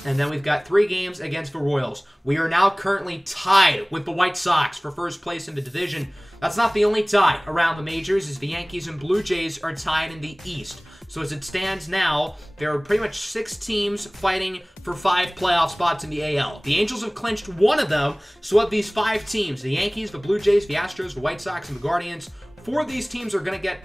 And then we've got three games against the Royals. We are now currently tied with the White Sox for first place in the division. That's not the only tie around the majors, as the Yankees and Blue Jays are tied in the East. So as it stands now, there are pretty much six teams fighting for five playoff spots in the AL. The Angels have clinched one of them, so of these five teams, the Yankees, the Blue Jays, the Astros, the White Sox, and the Guardians, Four of these teams are going to get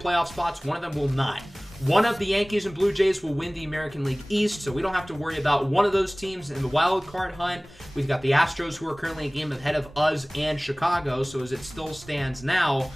playoff spots. One of them will not. One of the Yankees and Blue Jays will win the American League East, so we don't have to worry about one of those teams in the wild card hunt. We've got the Astros, who are currently a game ahead of us and Chicago, so as it still stands now,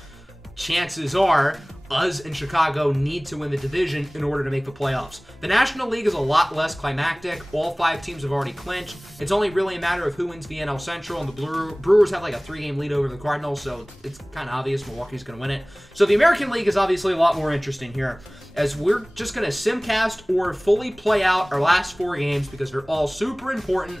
chances are us and Chicago need to win the division in order to make the playoffs. The National League is a lot less climactic. All five teams have already clinched. It's only really a matter of who wins the NL Central, and the Brewers have like a three-game lead over the Cardinals, so it's kind of obvious Milwaukee's going to win it. So the American League is obviously a lot more interesting here, as we're just going to simcast or fully play out our last four games because they're all super important,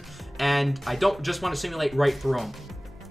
and I don't just want to simulate right through them.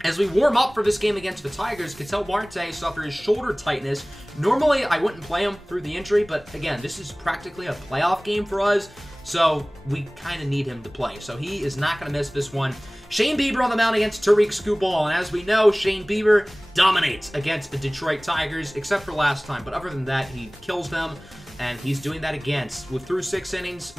As we warm up for this game against the Tigers, Ketel Marte suffers shoulder tightness. Normally, I wouldn't play him through the injury, but again, this is practically a playoff game for us, so we kind of need him to play. So he is not going to miss this one. Shane Bieber on the mound against Tarik Skubal, and as we know, Shane Bieber dominates against the Detroit Tigers, except for last time, but other than that, he kills them and he's doing that against. With through six innings,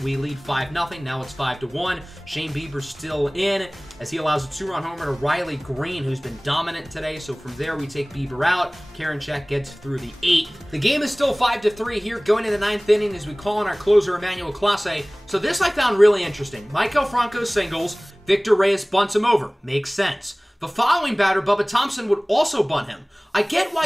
we lead 5-0. Now it's 5-1. Shane Bieber's still in as he allows a two-run homer to Riley Greene, who's been dominant today. So from there, we take Bieber out. Karen Karinchak gets through the eighth. The game is still 5-3 here, going into the ninth inning as we call on our closer, Emmanuel Clase. So this I found really interesting. Michael Franco singles. Victor Reyes bunts him over. Makes sense. The following batter, Bubba Thompson, would also bunt him. I get why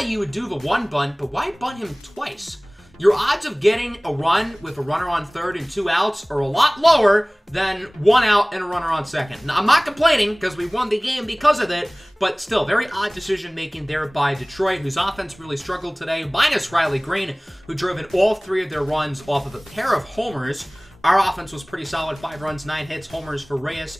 you would do the one bunt, but why bunt him twice? Your odds of getting a run with a runner on third and two outs are a lot lower than one out and a runner on second. Now, I'm not complaining because we won the game because of it, but still, very odd decision making there by Detroit, whose offense really struggled today, minus Riley Greene, who drove in all three of their runs off of a pair of homers. Our offense was pretty solid. Five runs, nine hits, homers for Reyes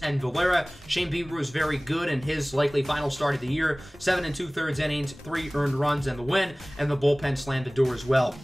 and Valera. Shane Bieber was very good in his likely final start of the year. Seven and two-thirds innings, three earned runs, and the win. And the bullpen slammed the door as well.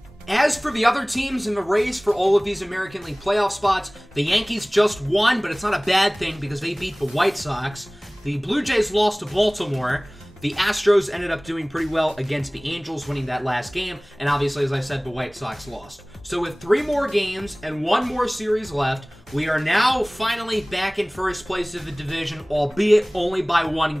As for the other teams in the race for all of these American League playoff spots, the Yankees just won, but it's not a bad thing because they beat the White Sox. The Blue Jays lost to Baltimore. The Astros ended up doing pretty well against the Angels, winning that last game. And obviously, as I said, the White Sox lost. So with three more games and one more series left, we are now finally back in first place of the division, albeit only by one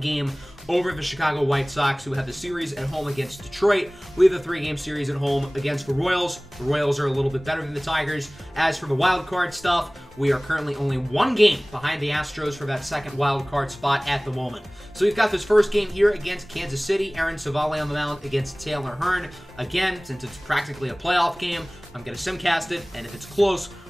game over the Chicago White Sox, who have the series at home against Detroit. We have a three-game series at home against the Royals. The Royals are a little bit better than the Tigers. As for the wild card stuff, we are currently only one game behind the Astros for that second wild card spot at the moment. So we've got this first game here against Kansas City. Aaron Civale on the mound against Taylor Hearn. Again, since it's practically a playoff game, I'm going to simcast it, and if it's close,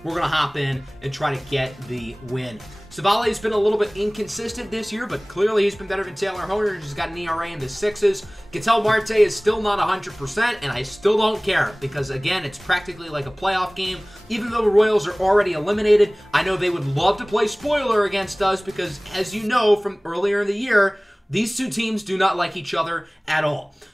we're going to hop in and try to get the win. Civale's been a little bit inconsistent this year, but clearly he's been better than Taylor Hearn, He's got an ERA in the sixes. Ketel Marte is still not 100%, and I still don't care because, again, it's practically like a playoff game. Even though the Royals are already eliminated, I know they would love to play spoiler against us because, as you know from earlier in the year, these two teams do not like each other at all.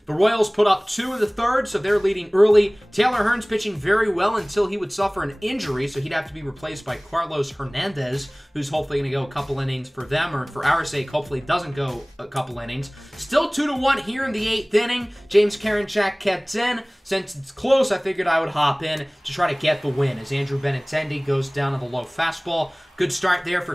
The Royals put up two in the third, so they're leading early. Taylor Hearn's pitching very well until he would suffer an injury, so he'd have to be replaced by Carlos Hernandez, who's hopefully going to go a couple innings for them, or for our sake, hopefully doesn't go a couple innings. Still 2 to one here in the eighth inning. James Karinchak kept in. Since it's close, I figured I would hop in to try to get the win as Andrew Benintendi goes down to the low fastball. Good start there for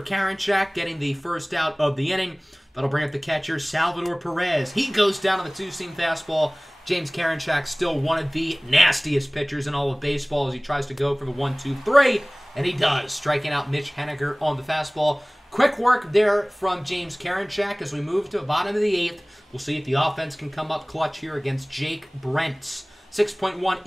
Karinchak, getting the first out of the inning. That'll bring up the catcher, Salvador Perez. He goes down on the two-seam fastball. James Karinchak still one of the nastiest pitchers in all of baseball as he tries to go for the one-two-three, and he does, striking out Mitch Haniger on the fastball. Quick work there from James Karinchak as we move to the bottom of the eighth. We'll see if the offense can come up clutch here against Jake Brentz. 6.1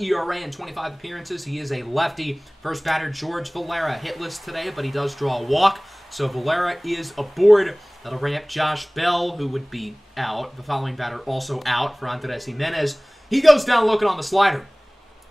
ERA in 25 appearances. He is a lefty. First batter, George Valera, hitless today, but he does draw a walk. So Valera is aboard. That'll bring up Josh Bell, who would be out. The following batter also out for Andres Gimenez. He goes down looking on the slider.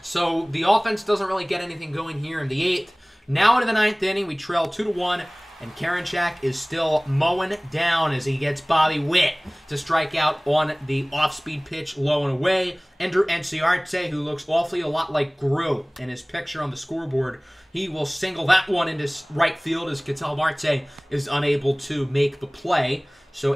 So the offense doesn't really get anything going here in the eighth. Now into the ninth inning, we trail two to one. And Karinchak is still mowing down as he gets Bobby Witt to strike out on the off-speed pitch low and away. Ender Inciarte, who looks awfully a lot like Gru in his picture on the scoreboard, he will single that one into right field as Ketel Marte is unable to make the play. So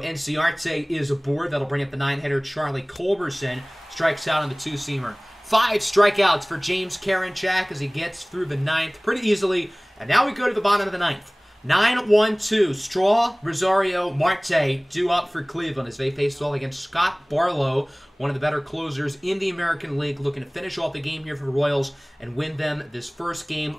Inciarte is aboard. That'll bring up the nine-hitter Charlie Culberson. Strikes out on the two-seamer. Five strikeouts for James Karinchak as he gets through the ninth pretty easily. And now we go to the bottom of the ninth. 9-1-2. Straw, Rosario, Marte due up for Cleveland as they face well against Scott Barlow, one of the better closers in the American League, looking to finish off the game here for the Royals and win them this first game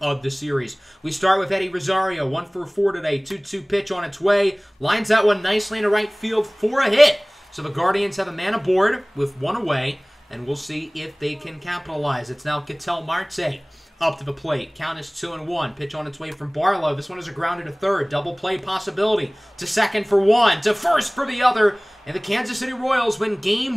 of the series. We start with Eddie Rosario, 1 for 4 today, 2-2 pitch on its way, lines that one nicely into right field for a hit. So the Guardians have a man aboard with one away, and we'll see if they can capitalize. It's now Ketel Marte up to the plate. Count is two and one. Pitch on its way from Barlow. This one is a grounded to third. Double play possibility. To second for one. To first for the other. And the Kansas City Royals win game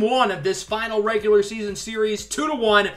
one of this final regular season series. Two to one.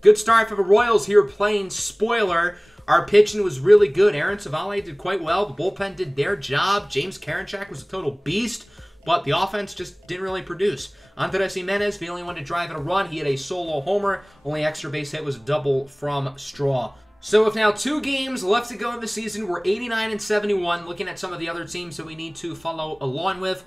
Good start for the Royals here playing spoiler. Our pitching was really good. Aaron Civale did quite well. The bullpen did their job. James Karinchak was a total beast, but the offense just didn't really produce. Andres Gimenez, the only one to drive in a run. He had a solo homer. Only extra base hit was a double from Straw. So with now two games left to go in the season, we're 89 and 71. Looking at some of the other teams that we need to follow along with,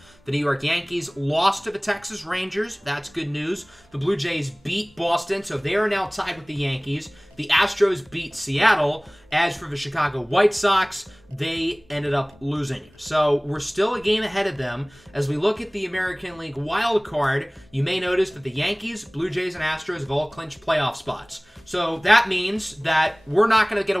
the New York Yankees lost to the Texas Rangers. That's good news. The Blue Jays beat Boston, so they are now tied with the Yankees. The Astros beat Seattle. As for the Chicago White Sox, they ended up losing. So we're still a game ahead of them. As we look at the American League wild card, you may notice that the Yankees, Blue Jays, and Astros have all clinched playoff spots. So that means that we're not going to get a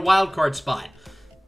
wild card spot.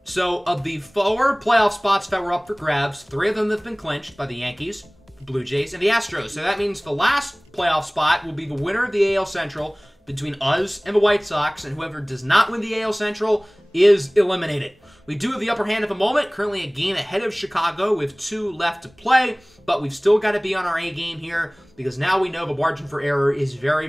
So of the four playoff spots that were up for grabs, three of them have been clinched by the Yankees, the Blue Jays, and the Astros. So that means the last playoff spot will be the winner of the AL Central between us and the White Sox, and whoever does not win the AL Central is eliminated. We do have the upper hand at the moment, currently a game ahead of Chicago with two left to play, but we've still got to be on our A game here because now we know the margin for error is very,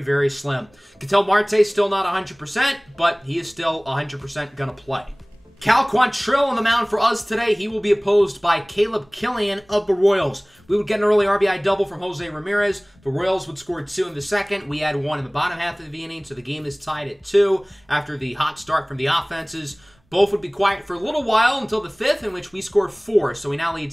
very slim. Ketel Marte still not 100%, but he is still 100% going to play. Cal Quantrill on the mound for us today. He will be opposed by Caleb Killian of the Royals. We would get an early RBI double from Jose Ramirez. The Royals would score two in the second. We had one in the bottom half of the inning, so the game is tied at two after the hot start from the offenses. Both would be quiet for a little while until the fifth, in which we scored four. So we now lead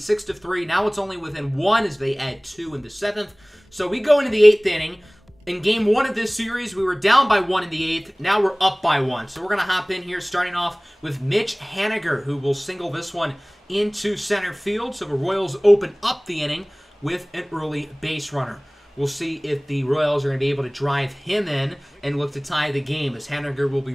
six to three. Now it's only within one as they add two in the seventh. So we go into the eighth inning. In game one of this series, we were down by one in the eighth. Now we're up by one. So we're going to hop in here, starting off with Mitch Haniger, who will single this one into center field. So the Royals open up the inning with an early base runner. We'll see if the Royals are going to be able to drive him in and look to tie the game as Haniger will be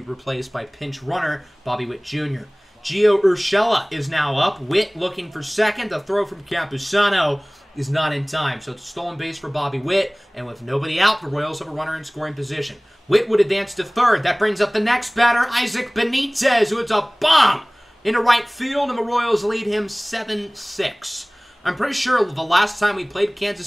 replaced by pinch runner Bobby Witt Jr. Gio Urshela is now up. Witt looking for second. The throw from Campusano is not in time. So it's a stolen base for Bobby Witt. And with nobody out, the Royals have a runner in scoring position. Witt would advance to third. That brings up the next batter, Isaac Benitez, who hits a bomb into right field, and the Royals lead him 7-6. I'm pretty sure the last time we played Kansas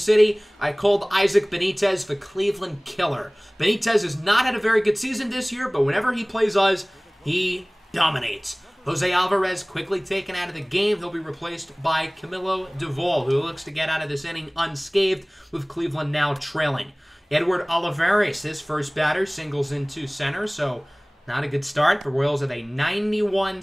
City, I called Isaac Benitez the Cleveland Killer. Benitez has not had a very good season this year, but whenever he plays us, he dominates. Jose Alvarez quickly taken out of the game. He'll be replaced by Camilo Doval, who looks to get out of this inning unscathed, with Cleveland now trailing. Edward Olivares, his first batter, singles into center, so not a good start. The Royals have a 91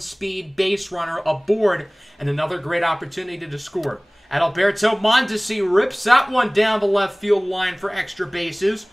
speed base runner aboard and another great opportunity to score. Adalberto Mondesi rips that one down the left field line for extra bases.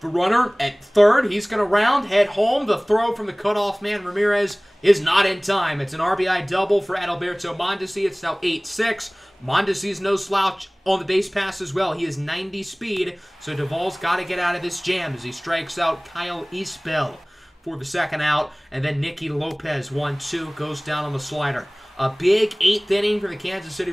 The runner at third, he's going to round, head home. The throw from the cutoff man, Ramirez, is not in time. It's an RBI double for Adalberto Mondesi. It's now 8-6. Mondesi's no slouch on the base pass as well. He is 90 speed, so Doval's got to get out of this jam as he strikes out Kyle Isbel for the second out. And then Nicky Lopez, 1-2, goes down on the slider. A big eighth inning for the Kansas City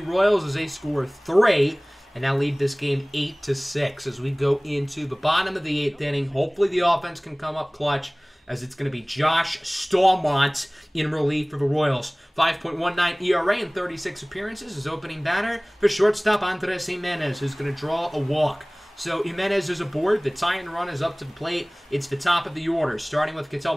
Royals as they score three. And now lead this game 8 to 6 as we go into the bottom of the eighth inning. Hopefully, the offense can come up clutch as it's going to be Josh Staumont in relief for the Royals. 5.19 ERA in 36 appearances. His opening batter for shortstop Andres Gimenez, who's going to draw a walk. So Gimenez is aboard. The tie and run is up to the plate. It's the top of the order. Starting with Ketel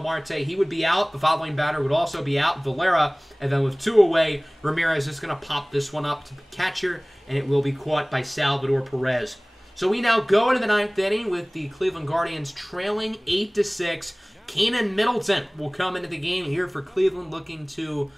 Marte, he would be out. The following batter would also be out, Valera. And then with two away, Ramirez is going to pop this one up to the catcher, and it will be caught by Salvador Perez. So we now go into the ninth inning with the Cleveland Guardians trailing 8 to 6. Keynan Middleton will come into the game here for Cleveland, looking to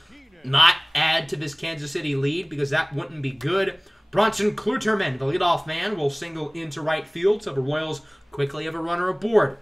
not add to this Kansas City lead because that wouldn't be good. Bronson Kluterman, the leadoff man, will single into right field, so the Royals quickly have a runner aboard.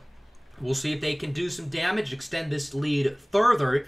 We'll see if they can do some damage, extend this lead further,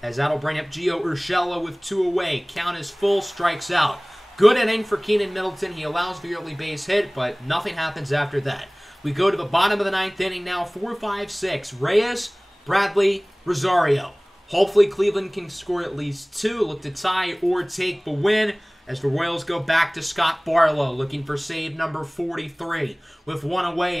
as that'll bring up Gio Urshela with two away. Count is full, strikes out. Good inning for Keynan Middleton. He allows the early base hit, but nothing happens after that. We go to the bottom of the ninth inning now, 4 5 6. Reyes, Bradley, Rosario. Hopefully, Cleveland can score at least two, look to tie or take the win. As the Royals go back to Scott Barlow, looking for save number 43. With one away,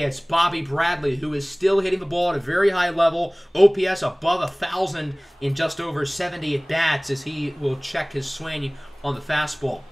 it's Bobby Bradley, who is still hitting the ball at a very high level. OPS above a 1,000 in just over 70 at bats as he will check his swing on the fastball.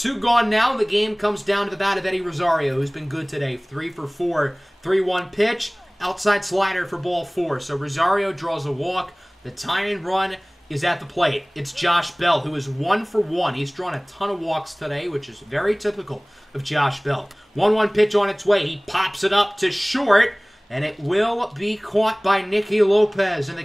Two gone now. The game comes down to the bat of Eddie Rosario, who's been good today. Three for four. 3 1 pitch. Outside slider for ball four. So Rosario draws a walk. The and run is at the plate. It's Josh Bell, who is one for one. He's drawn a ton of walks today, which is very typical of Josh Bell. 1 1 pitch on its way. He pops it up to short, and it will be caught by Nicky Lopez. And the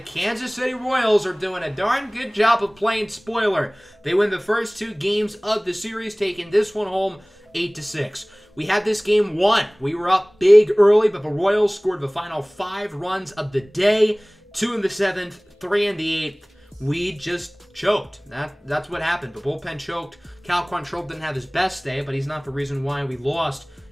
Kansas City Royals are doing a darn good job of playing spoiler. They win the first two games of the series, taking this one home 8 to 6. We had this game won. We were up big early, but the Royals scored the final five runs of the day. Two in the seventh, three in the eighth we just choked. That that's what happened. The bullpen choked. Cal Quantrill didn't have his best day, but he's not the reason why we lost.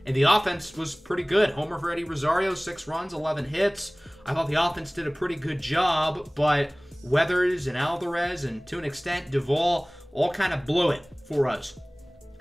And the offense was pretty good. Homer for Eddie Rosario, six runs, 11 hits. I thought the offense did a pretty good job, but Weathers and Alvarez and to an extent Doval all kind of blew it for us.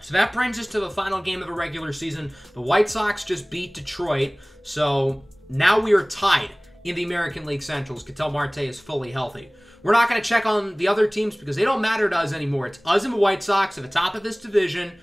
So that brings us to the final game of the regular season. The White Sox just beat Detroit, so now we are tied in the American League Centrals. Ketel Marte is fully healthy. We're not going to check on the other teams because they don't matter to us anymore. It's us and the White Sox at the top of this division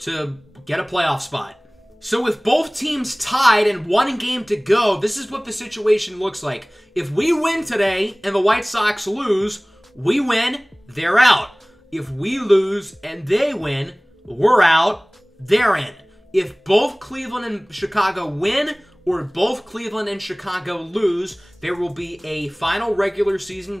to get a playoff spot. So with both teams tied and one game to go, this is what the situation looks like. If we win today and the White Sox lose, we win, they're out. If we lose and they win, we're out, they're in. If both Cleveland and Chicago win, or both Cleveland and Chicago lose, there will be a final regular season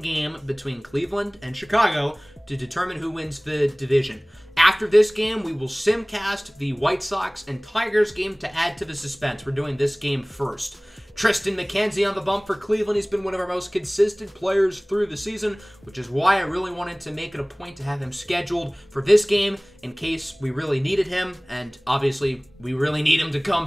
game between Cleveland and Chicago to determine who wins the division. After this game, we will simcast the White Sox and Tigers game to add to the suspense. We're doing this game first. Triston McKenzie on the bump for Cleveland. He's been one of our most consistent players through the season, which is why I really wanted to make it a point to have him scheduled for this game in case we really needed him. And obviously, we really need him to come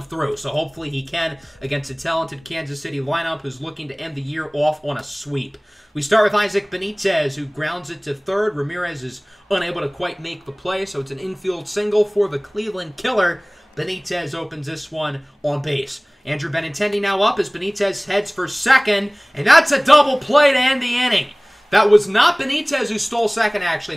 through. So hopefully he can against a talented Kansas City lineup who's looking to end the year off on a sweep. We start with Isaac Benitez, who grounds it to third. Ramirez is unable to quite make the play, so it's an infield single for the Cleveland Killer. Benitez opens this one on base. Andrew Benintendi now up as Benitez heads for second, and that's a double play to end the inning. That was not Benitez who stole second, actually.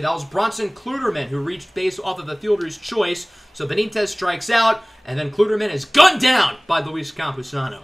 That was Bronson Kluterman who reached base off of the fielder's choice. So Benitez strikes out, and then Kluterman is gunned down by Luis Campusano.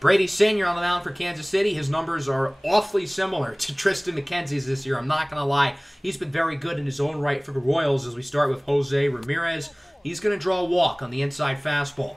Brady Singer on the mound for Kansas City. His numbers are awfully similar to Triston McKenzie's this year. I'm not going to lie. He's been very good in his own right for the Royals as we start with Jose Ramirez. He's going to draw a walk on the inside fastball.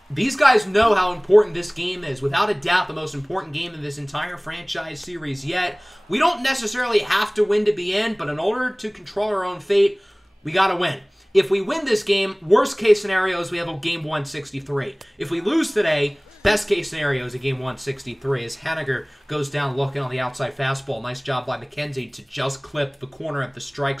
These guys know how important this game is. Without a doubt, the most important game in this entire franchise series yet. We don't necessarily have to win to be in, but in order to control our own fate, we got to win. If we win this game, worst case scenario is we have a game 163. If we lose today, best case scenario is a game 163 as Haniger goes down looking on the outside fastball. Nice job by McKenzie to just clip the corner of the strike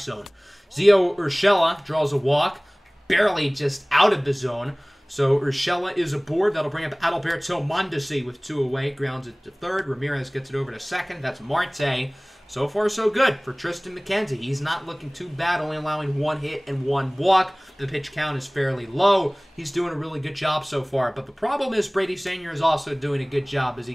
zone. Gio Urshela draws a walk, barely just out of the zone. So Urshela is aboard. That'll bring up Adalberto Mondesi with two away. Grounds it to third. Ramirez gets it over to second. That's Marte. So far, so good for Triston McKenzie. He's not looking too bad, only allowing one hit and one walk. The pitch count is fairly low. He's doing a really good job so far. But the problem is Brady Singer is also doing a good job as he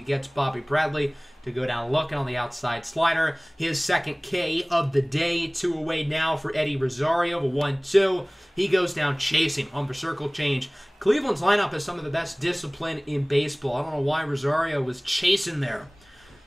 gets Bobby Bradley to go down looking on the outside slider. His second K of the day, two away now for Eddie Rosario, a 1-2. He goes down chasing on the circle change. Cleveland's lineup is some of the best discipline in baseball. I don't know why Rosario was chasing there.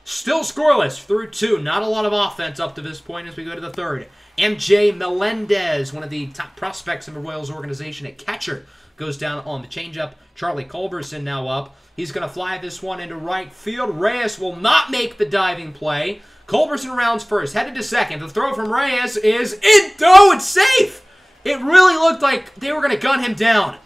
Still scoreless through two. Not a lot of offense up to this point as we go to the third. MJ Melendez, one of the top prospects in the Royals organization at catcher, goes down on the changeup. Charlie Culberson now up. He's going to fly this one into right field. Reyes will not make the diving play. Culberson rounds first, headed to second. The throw from Reyes is in. Oh, it's safe! It really looked like they were going to gun him down.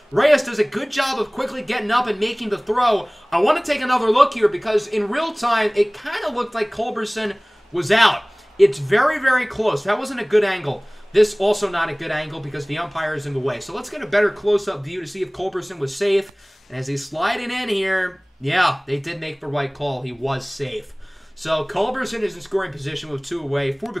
Reyes does a good job of quickly getting up and making the throw. I want to take another look here because in real time, it kind of looked like Culberson was out. It's very, very close. That wasn't a good angle. This also not a good angle because the umpire is in the way. So let's get a better close-up view to see if Culberson was safe. And as he's sliding in here, yeah, they did make the right call. He was safe. So Culberson is in scoring position with two away for the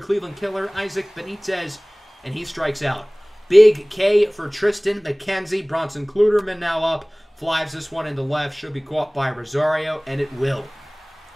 Cleveland killer, Isaac Benitez, and he strikes out. Big K for Triston McKenzie. Bronson Kluterman now up. Flies this one into left. Should be caught by Rosario, and it will.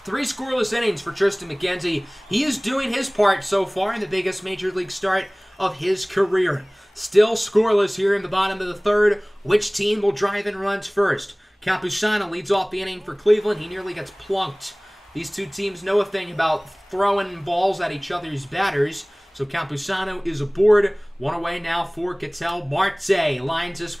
Three scoreless innings for Triston McKenzie. He is doing his part so far in the biggest major league start of his career. Still scoreless here in the bottom of the third. Which team will drive in runs first? Campusano leads off the inning for Cleveland. He nearly gets plunked. These two teams know a thing about throwing balls at each other's batters. So Campusano is aboard. One away now for Ketel Marte. Lines this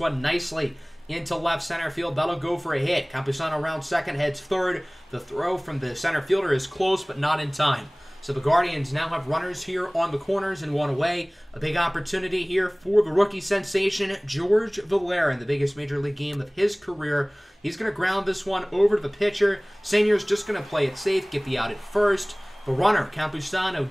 one nicely into left center field. That'll go for a hit. Campusano around second, heads third. The throw from the center fielder is close, but not in time. So the Guardians now have runners here on the corners and one away. A big opportunity here for the rookie sensation, George Valera, in the biggest major league game of his career. He's going to ground this one over to the pitcher. Singer's just going to play it safe, get the out at first. The runner, Campusano,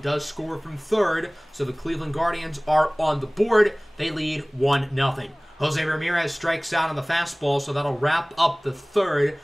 does score from third, so the Cleveland Guardians are on the board. They lead 1-0. Jose Ramirez strikes out on the fastball, so that'll wrap up the third.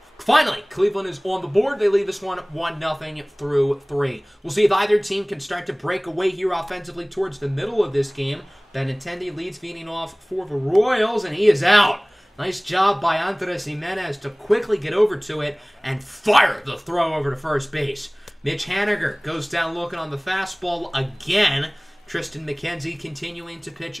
Finally, Cleveland is on the board. They lead this one 1-0 through 3. We'll see if either team can start to break away here offensively towards the middle of this game. Benintendi leads feeding off for the Royals, and he is out. Nice job by Andres Gimenez to quickly get over to it and fire the throw over to first base. Mitch Haniger goes down looking on the fastball again. Triston McKenzie continuing to pitch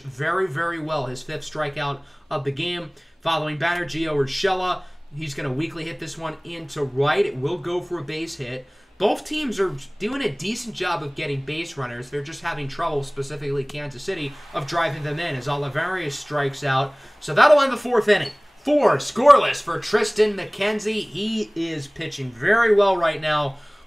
very, very well. His fifth strikeout of the game. Following batter, Gio Urshela. He's going to weakly hit this one into right. It will go for a base hit. Both teams are doing a decent job of getting base runners. They're just having trouble, specifically Kansas City, of driving them in as Olivares strikes out. So that'll end the fourth inning. Four scoreless for Triston McKenzie. He is pitching very well right now.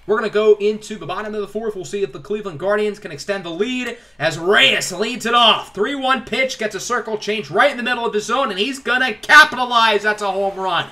We're going to go into the bottom of the fourth. We'll see if the Cleveland Guardians can extend the lead as Reyes leads it off. 3-1 pitch, gets a circle change right in the middle of the zone, and he's going to capitalize. That's a home run.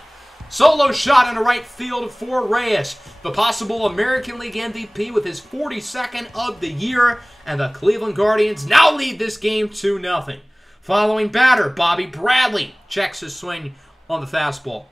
Solo shot into right field for Reyes, the possible American League MVP with his 42nd of the year, and the Cleveland Guardians now lead this game 2-0. Following batter, Bobby Bradley checks his swing on the fastball.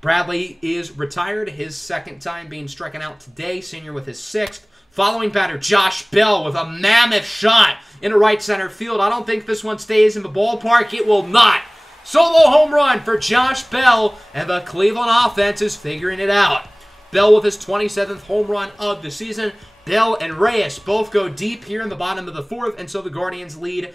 Bradley is retired, his second time being stricken out today, Singer with his sixth. Following batter, Josh Bell with a mammoth shot into right center field. I don't think this one stays in the ballpark. It will not. Solo home run for Josh Bell, and the Cleveland offense is figuring it out. Bell with his 27th home run of the season. Bell and Reyes both go deep here in the bottom of the fourth, and so the Guardians lead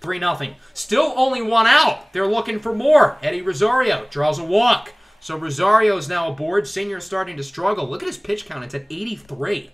3-0. Still only one out. They're looking for more. Eddie Rosario draws a walk. So Rosario is now aboard. Singer starting to struggle. Look at his pitch count. It's at 83.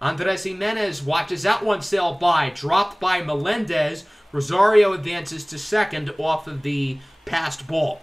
Andres Gimenez watches that one sail by. Dropped by Melendez. Rosario advances to second off of the passed ball.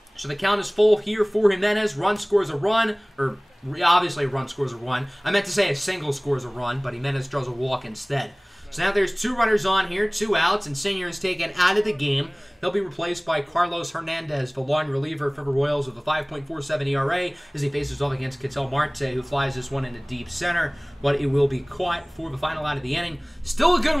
So the count is full here for Gimenez. Run scores a run, or obviously run scores a run. I meant to say a single scores a run, but he meant Gimenez draws a walk instead. So now there's two runners on here, two outs, and Singer is taken out of the game. He'll be replaced by Carlos Hernandez, the long reliever for the Royals with a 5.47 ERA as he faces off against Ketel Marte, who flies this one into deep center, but it will be caught for the final out of the inning. Still a good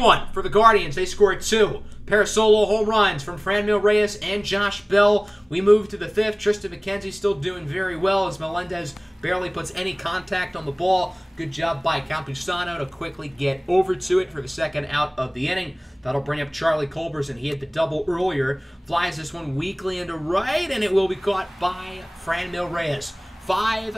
one for the Guardians. They score two. Pair of solo home runs from Franmil Reyes and Josh Bell. We move to the fifth. Triston McKenzie still doing very well as Melendez barely puts any contact on the ball. Good job by Campusano to quickly get over to it for the second out of the inning. That'll bring up Charlie Culbers, and he hit the double earlier. Flies this one weakly into right, and it will be caught by Franmil Reyes. Five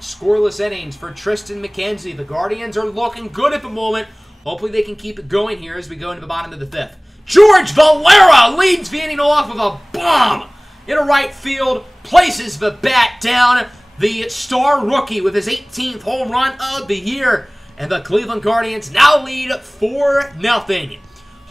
scoreless innings for Triston McKenzie. The Guardians are looking good at the moment. Hopefully they can keep it going here as we go into the bottom of the fifth. George Valera leads inning off with a bomb in a right field, places the bat down. The star rookie with his 18th home run of the year. And the Cleveland Guardians now lead 4 0.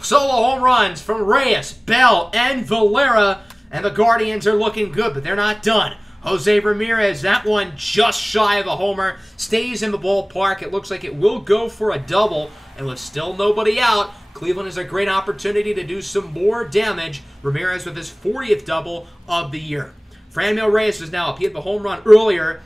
Solo home runs from Reyes, Bell, and Valera. And the Guardians are looking good, but they're not done. Jose Ramirez, that one just shy of a homer, stays in the ballpark. It looks like it will go for a double, and with still nobody out, Cleveland has a great opportunity to do some more damage. Ramirez with his 40th double of the year. Franmil Reyes is now up. He hit the home run earlier.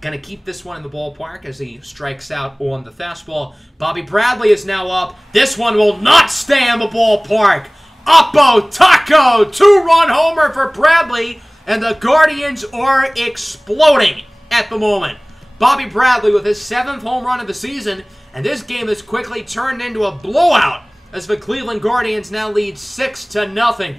Going to keep this one in the ballpark as he strikes out on the fastball. Bobby Bradley is now up. This one will not stay in the ballpark. Oppo Taco, two-run homer for Bradley, and the Guardians are exploding at the moment. Bobby Bradley with his seventh home run of the season, and this game has quickly turned into a blowout as the Cleveland Guardians now lead 6 to nothing.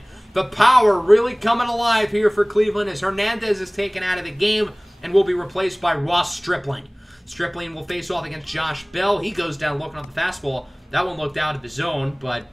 The power really coming alive here for Cleveland as Hernandez is taken out of the game and will be replaced by Ross Stripling. Stripling will face off against Josh Bell. He goes down looking at the fastball. That one looked out of the zone, but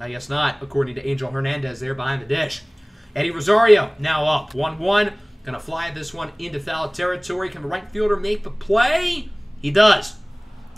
I guess not, according to Angel Hernandez there behind the dish. Eddie Rosario now up 1 1. Gonna fly this one into foul territory. Can the right fielder make the play? He does.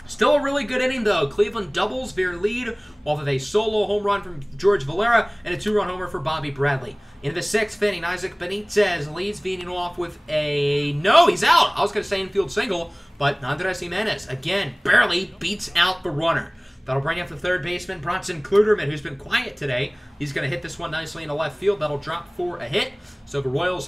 Still a really good inning, though. Cleveland doubles their lead off of a solo home run from George Valera and a two run homer for Bobby Bradley. In the sixth inning, Isaac Benitez leads the inning off with a. No, he's out! I was going to say infield single, but Andres Gimenez, again, barely beats out the runner. That'll bring up the third baseman, Bronson Kluterman, who's been quiet today. He's going to hit this one nicely in the left field. That'll drop for a hit. So the Royals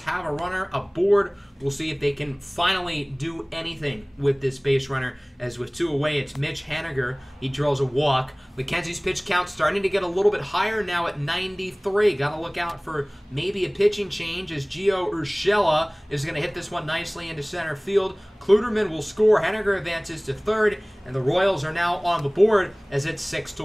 have a runner aboard. We'll see if they can finally do anything with this base runner. As with two away, it's Mitch Haniger. He draws a walk. McKenzie's pitch count starting to get a little bit higher now at 93. Got to look out for maybe a pitching change as Gio Urshela is going to hit this one nicely into center field. Kluterman will score. Haniger advances to third, and the Royals are now on the board as it's 6 to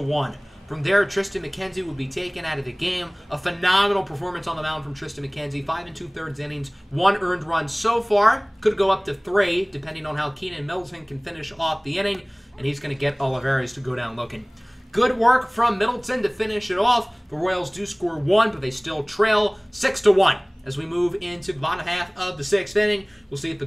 1. From there, Triston McKenzie will be taken out of the game. A phenomenal performance on the mound from Triston McKenzie. Five and two thirds innings, one earned run so far. Could go up to three, depending on how Keynan Middleton can finish off the inning. And he's going to get Olivares to go down looking. Good work from Middleton to finish it off. The Royals do score one, but they still trail six to one. As we move into the bottom half of the sixth inning, we'll see if the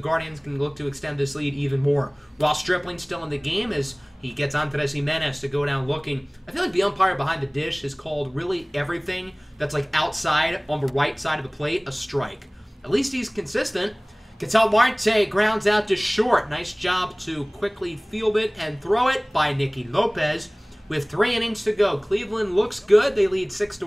Guardians can look to extend this lead even more. While Stripling still in the game as he gets Andres Gimenez to go down looking. I feel like the umpire behind the dish has called really everything that's like outside on the right side of the plate a strike. At least he's consistent. Ketel Marte grounds out to short. Nice job to quickly field it and throw it by Nicky Lopez. With three innings to go, Cleveland looks good. They lead 6 to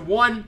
1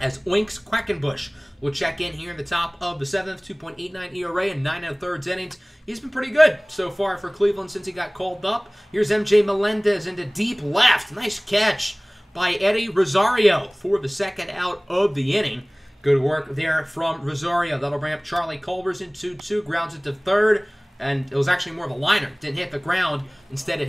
as Banks Quackenbush will check in here in the top of the seventh, 2.89 ERA and nine and a thirds innings. He's been pretty good so far for Cleveland since he got called up. Here's MJ Melendez into deep left. Nice catch by Eddie Rosario for the second out of the inning. Good work there from Rosario. That'll bring up Charlie Culbers in 2-2, grounds it to third, and it was actually more of a liner. Didn't hit the ground. Instead, it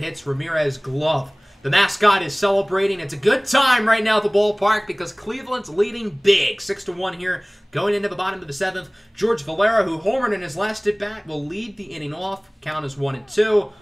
hits Ramirez's glove. The mascot is celebrating. It's a good time right now at the ballpark because Cleveland's leading big. 6 to 1 here going into the bottom of the seventh. George Valera, who homered in his last at bat, will lead the inning off. Count is 1 and 2.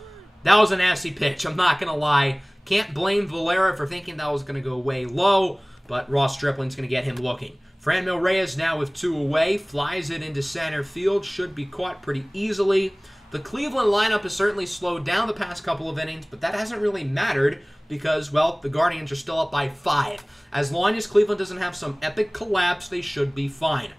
That was a nasty pitch. I'm not going to lie. Can't blame Valera for thinking that was going to go way low, but Ross Stripling's going to get him looking. Franmil Reyes now with two away, flies it into center field, should be caught pretty easily. The Cleveland lineup has certainly slowed down the past couple of innings, but that hasn't really mattered because, well, the Guardians are still up by five. As long as Cleveland doesn't have some epic collapse, they should be fine.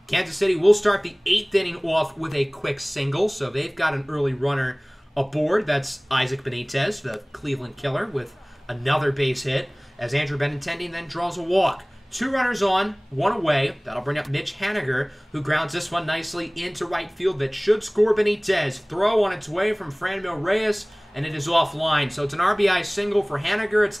Kansas City will start the eighth inning off with a quick single, so they've got an early runner aboard. That's Isaac Benitez, the Cleveland killer, with another base hit, as Andrew Benintendi then draws a walk. Two runners on, one away. That'll bring up Mitch Haniger, who grounds this one nicely into right field that should score Benitez. Throw on its way from Franmil Reyes, and it is offline. So it's an RBI single for Haniger. It's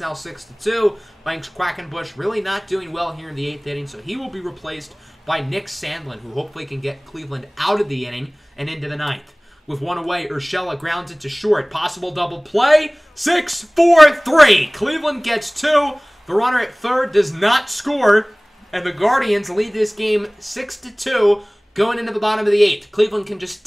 now 6 to 2. Banks Quackenbush really not doing well here in the eighth inning, so he will be replaced by Nick Sandlin, who hopefully can get Cleveland out of the inning and into the ninth. With one away, Urshela grounds it to short. Possible double play. 6 4 3. Cleveland gets two. The runner at third does not score, and the Guardians lead this game 6 to 2 going into the bottom of the eighth. Cleveland can just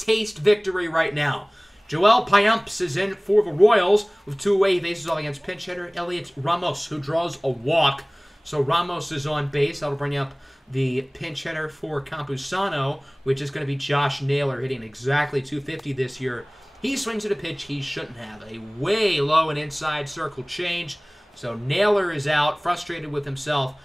taste victory right now. Joel Payamps is in for the Royals with two away. Faces off against pinch hitter Heliot Ramos, who draws a walk. So Ramos is on base. That'll bring up the pinch hitter for Campusano, which is going to be Josh Naylor, hitting exactly 250 this year. He swings at a pitch he shouldn't have. A way low and inside circle change. So Naylor is out, frustrated with himself,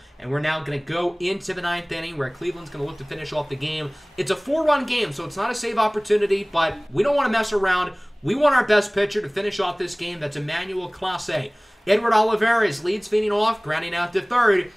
and we're now going to go into the ninth inning where Cleveland's going to look to finish off the game. It's a four-run game, so it's not a save opportunity, but we don't want to mess around. We want our best pitcher to finish off this game. That's Emmanuel Clase. Edward Olivares leads feeding off, grounding out to third,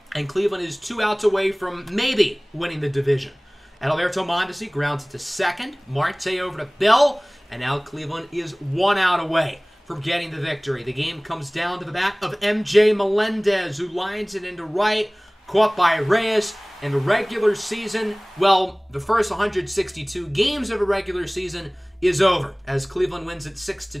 and Cleveland is two outs away from maybe winning the division. Alberto Mondesi grounds to second, Marte over to Bell, and now Cleveland is one out away from getting the victory. The game comes down to the bat of MJ Melendez, who lines it into right, caught by Reyes. In the regular season, well, the first 162 games of a regular season is over as Cleveland wins at 6 to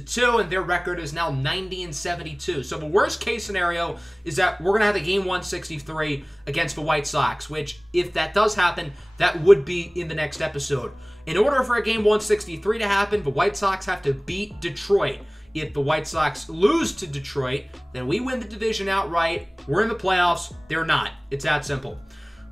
2 and their record is now 90 and 72. So the worst case scenario is that we're going to have a game 163 against the White Sox, which if that does happen, that would be in the next episode. In order for a game 163 to happen, the White Sox have to beat Detroit. If the White Sox lose to Detroit, then we win the division outright. We're in the playoffs. They're not. It's that simple.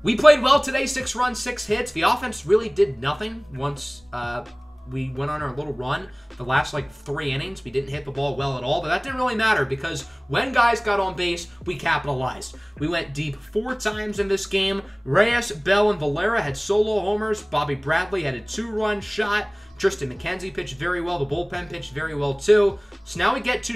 We played well today, six runs, six hits. The offense really did nothing once uh, we went on our little run. The last like three innings, we didn't hit the ball well at all, but that didn't really matter because when guys got on base, we capitalized. We went deep four times in this game. Reyes, Bell, and Valera had solo homers. Bobby Bradley had a two-run shot. Triston McKenzie pitched very well. The bullpen pitched very well too. So now we get to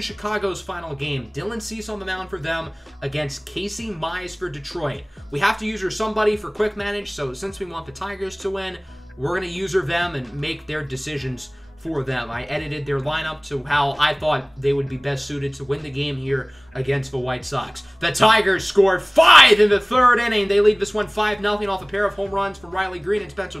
Chicago's final game. Dylan Cease on the mound for them against Casey Mize for Detroit. We have to user somebody for quick manage, so since we want the Tigers to win, we're going to user them and make their decisions for them. I edited their lineup to how I thought they would be best suited to win the game here against the White Sox. The Tigers scored five in the third inning. They lead this one 5 0 off a pair of home runs from Riley Greene and Spencer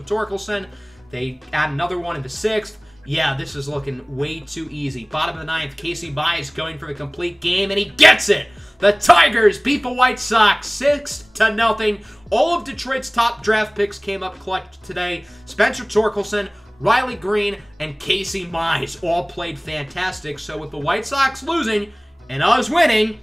Torkelson. They add another one in the sixth. Yeah, this is looking way too easy. Bottom of the ninth, Casey Mize going for the complete game, and he gets it! The Tigers beat the White Sox 6 to nothing. All of Detroit's top draft picks came up clutch today. Spencer Torkelson, Riley Greene, and Casey Mize all played fantastic. So with the White Sox losing and us winning,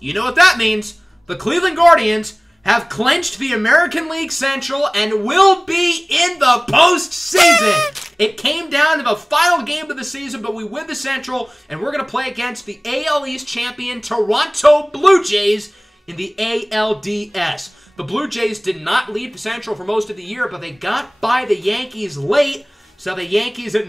you know what that means. The Cleveland Guardians have clinched the American League Central and will be in the postseason. It came down to the final game of the season, but we win the Central, and we're going to play against the AL East champion Toronto Blue Jays in the ALDS. The Blue Jays did not lead the Central for most of the year, but they got by the Yankees late. So the Yankees at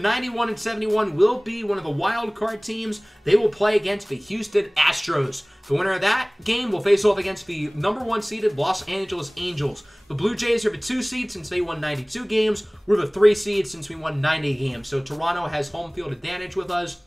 91 and 71 will be one of the wild card teams. They will play against the Houston Astros. The winner of that game will face off against the number one seeded Los Angeles Angels. The Blue Jays are the two seed since they won 92 games. We're the three seed since we won 90 games. So Toronto has home field advantage with us.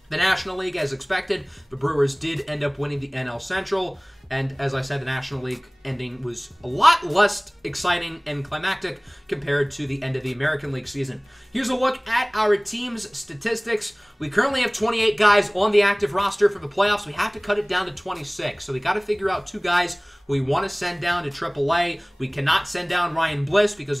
The National League, as expected, the Brewers did end up winning the NL Central. And as I said, the National League ending was a lot less exciting and climactic compared to the end of the American League season. Here's a look at our team's statistics. We currently have 28 guys on the active roster for the playoffs. We have to cut it down to 26. So we got to figure out two guys we want to send down to AAA. We cannot send down Ryan Bliss because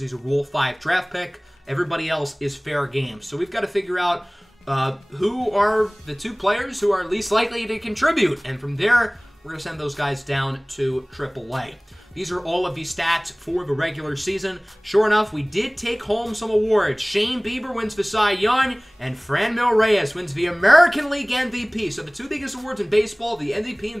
he's a Rule 5 draft pick. Everybody else is fair game. So we've got to figure out uh, who are the two players who are least likely to contribute. And from there, we're going to send those guys down to AAA. These are all of the stats for the regular season. Sure enough, we did take home some awards. Shane Bieber wins the Cy Young, and Franmil Reyes wins the American League MVP. So the two biggest awards in baseball, the MVP and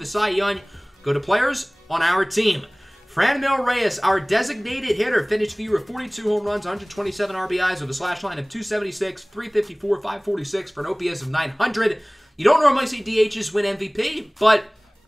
the Cy Young, go to players on our team. Franmil Reyes, our designated hitter, finished the year with 42 home runs, 127 RBIs with a slash line of 276, 354, 546 for an OPS of 900. You don't normally see DHs win MVP, but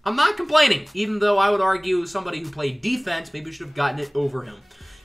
I'm not complaining, even though I would argue somebody who played defense maybe should have gotten it over him.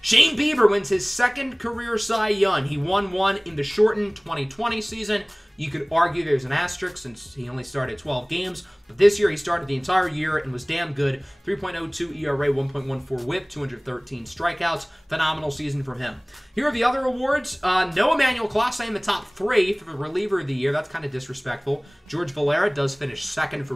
Shane Bieber wins his second career Cy Young. He won one in the shortened 2020 season. You could argue there's an asterisk since he only started 12 games, but this year he started the entire year and was damn good. 3.02 ERA, 1.14 whip, 213 strikeouts. Phenomenal season from him. Here are the other awards. Uh, no Emmanuel Clase in the top three for the reliever of the year. That's kind of disrespectful. George Valera does finish second for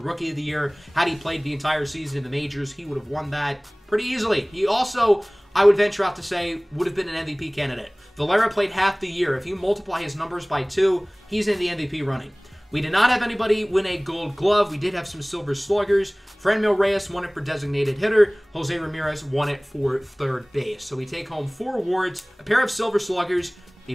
rookie of the year. Had he played the entire season in the majors, he would have won that pretty easily. He also I would venture out to say would have been an MVP candidate. Valera played half the year. If you multiply his numbers by two, he's in the MVP running. We did not have anybody win a gold glove. We did have some silver sluggers. Franmil Reyes won it for designated hitter. Jose Ramirez won it for third base. So we take home four awards, a pair of silver sluggers, the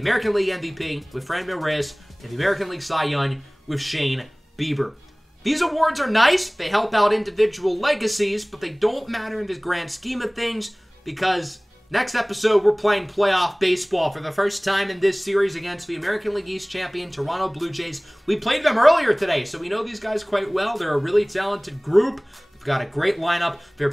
American League MVP with Franmil Reyes, and the American League Cy Young with Shane Bieber. These awards are nice. They help out individual legacies, but they don't matter in the grand scheme of things because next episode we're playing playoff baseball for the first time in this series against the American League East champion Toronto Blue Jays. We played them earlier today, so we know these guys quite well. They're a really talented group. They've got a great lineup. Their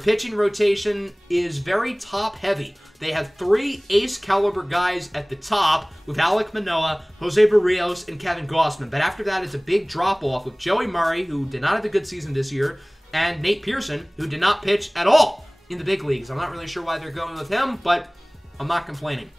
pitching rotation is very top heavy. They have three ace caliber guys at the top with Alek Manoah, Jose Berrios, and Kevin Gausman. But after that, it's a big drop off with Joey Murray, who did not have a good season this year, and Nate Pearson, who did not pitch at all in the big leagues. I'm not really sure why they're going with him, but I'm not complaining.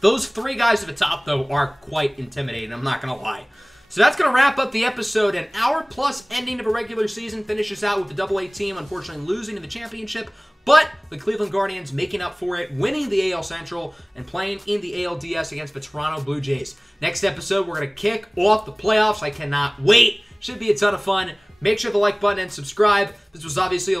Those three guys at the top, though, are quite intimidating. I'm not going to lie. So that's going to wrap up the episode. An hour plus ending of a regular season finishes out with the Double A team unfortunately losing in the championship, but the Cleveland Guardians making up for it, winning the AL Central and playing in the ALDS against the Toronto Blue Jays. Next episode, we're going to kick off the playoffs. I cannot wait. Should be a ton of fun. Make sure to like button and subscribe. This was obviously a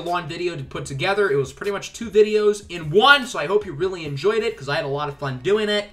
long video to put together. It was pretty much two videos in one, so I hope you really enjoyed it because I had a lot of fun doing it.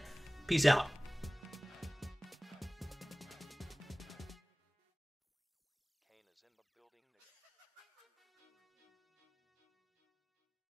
Peace out.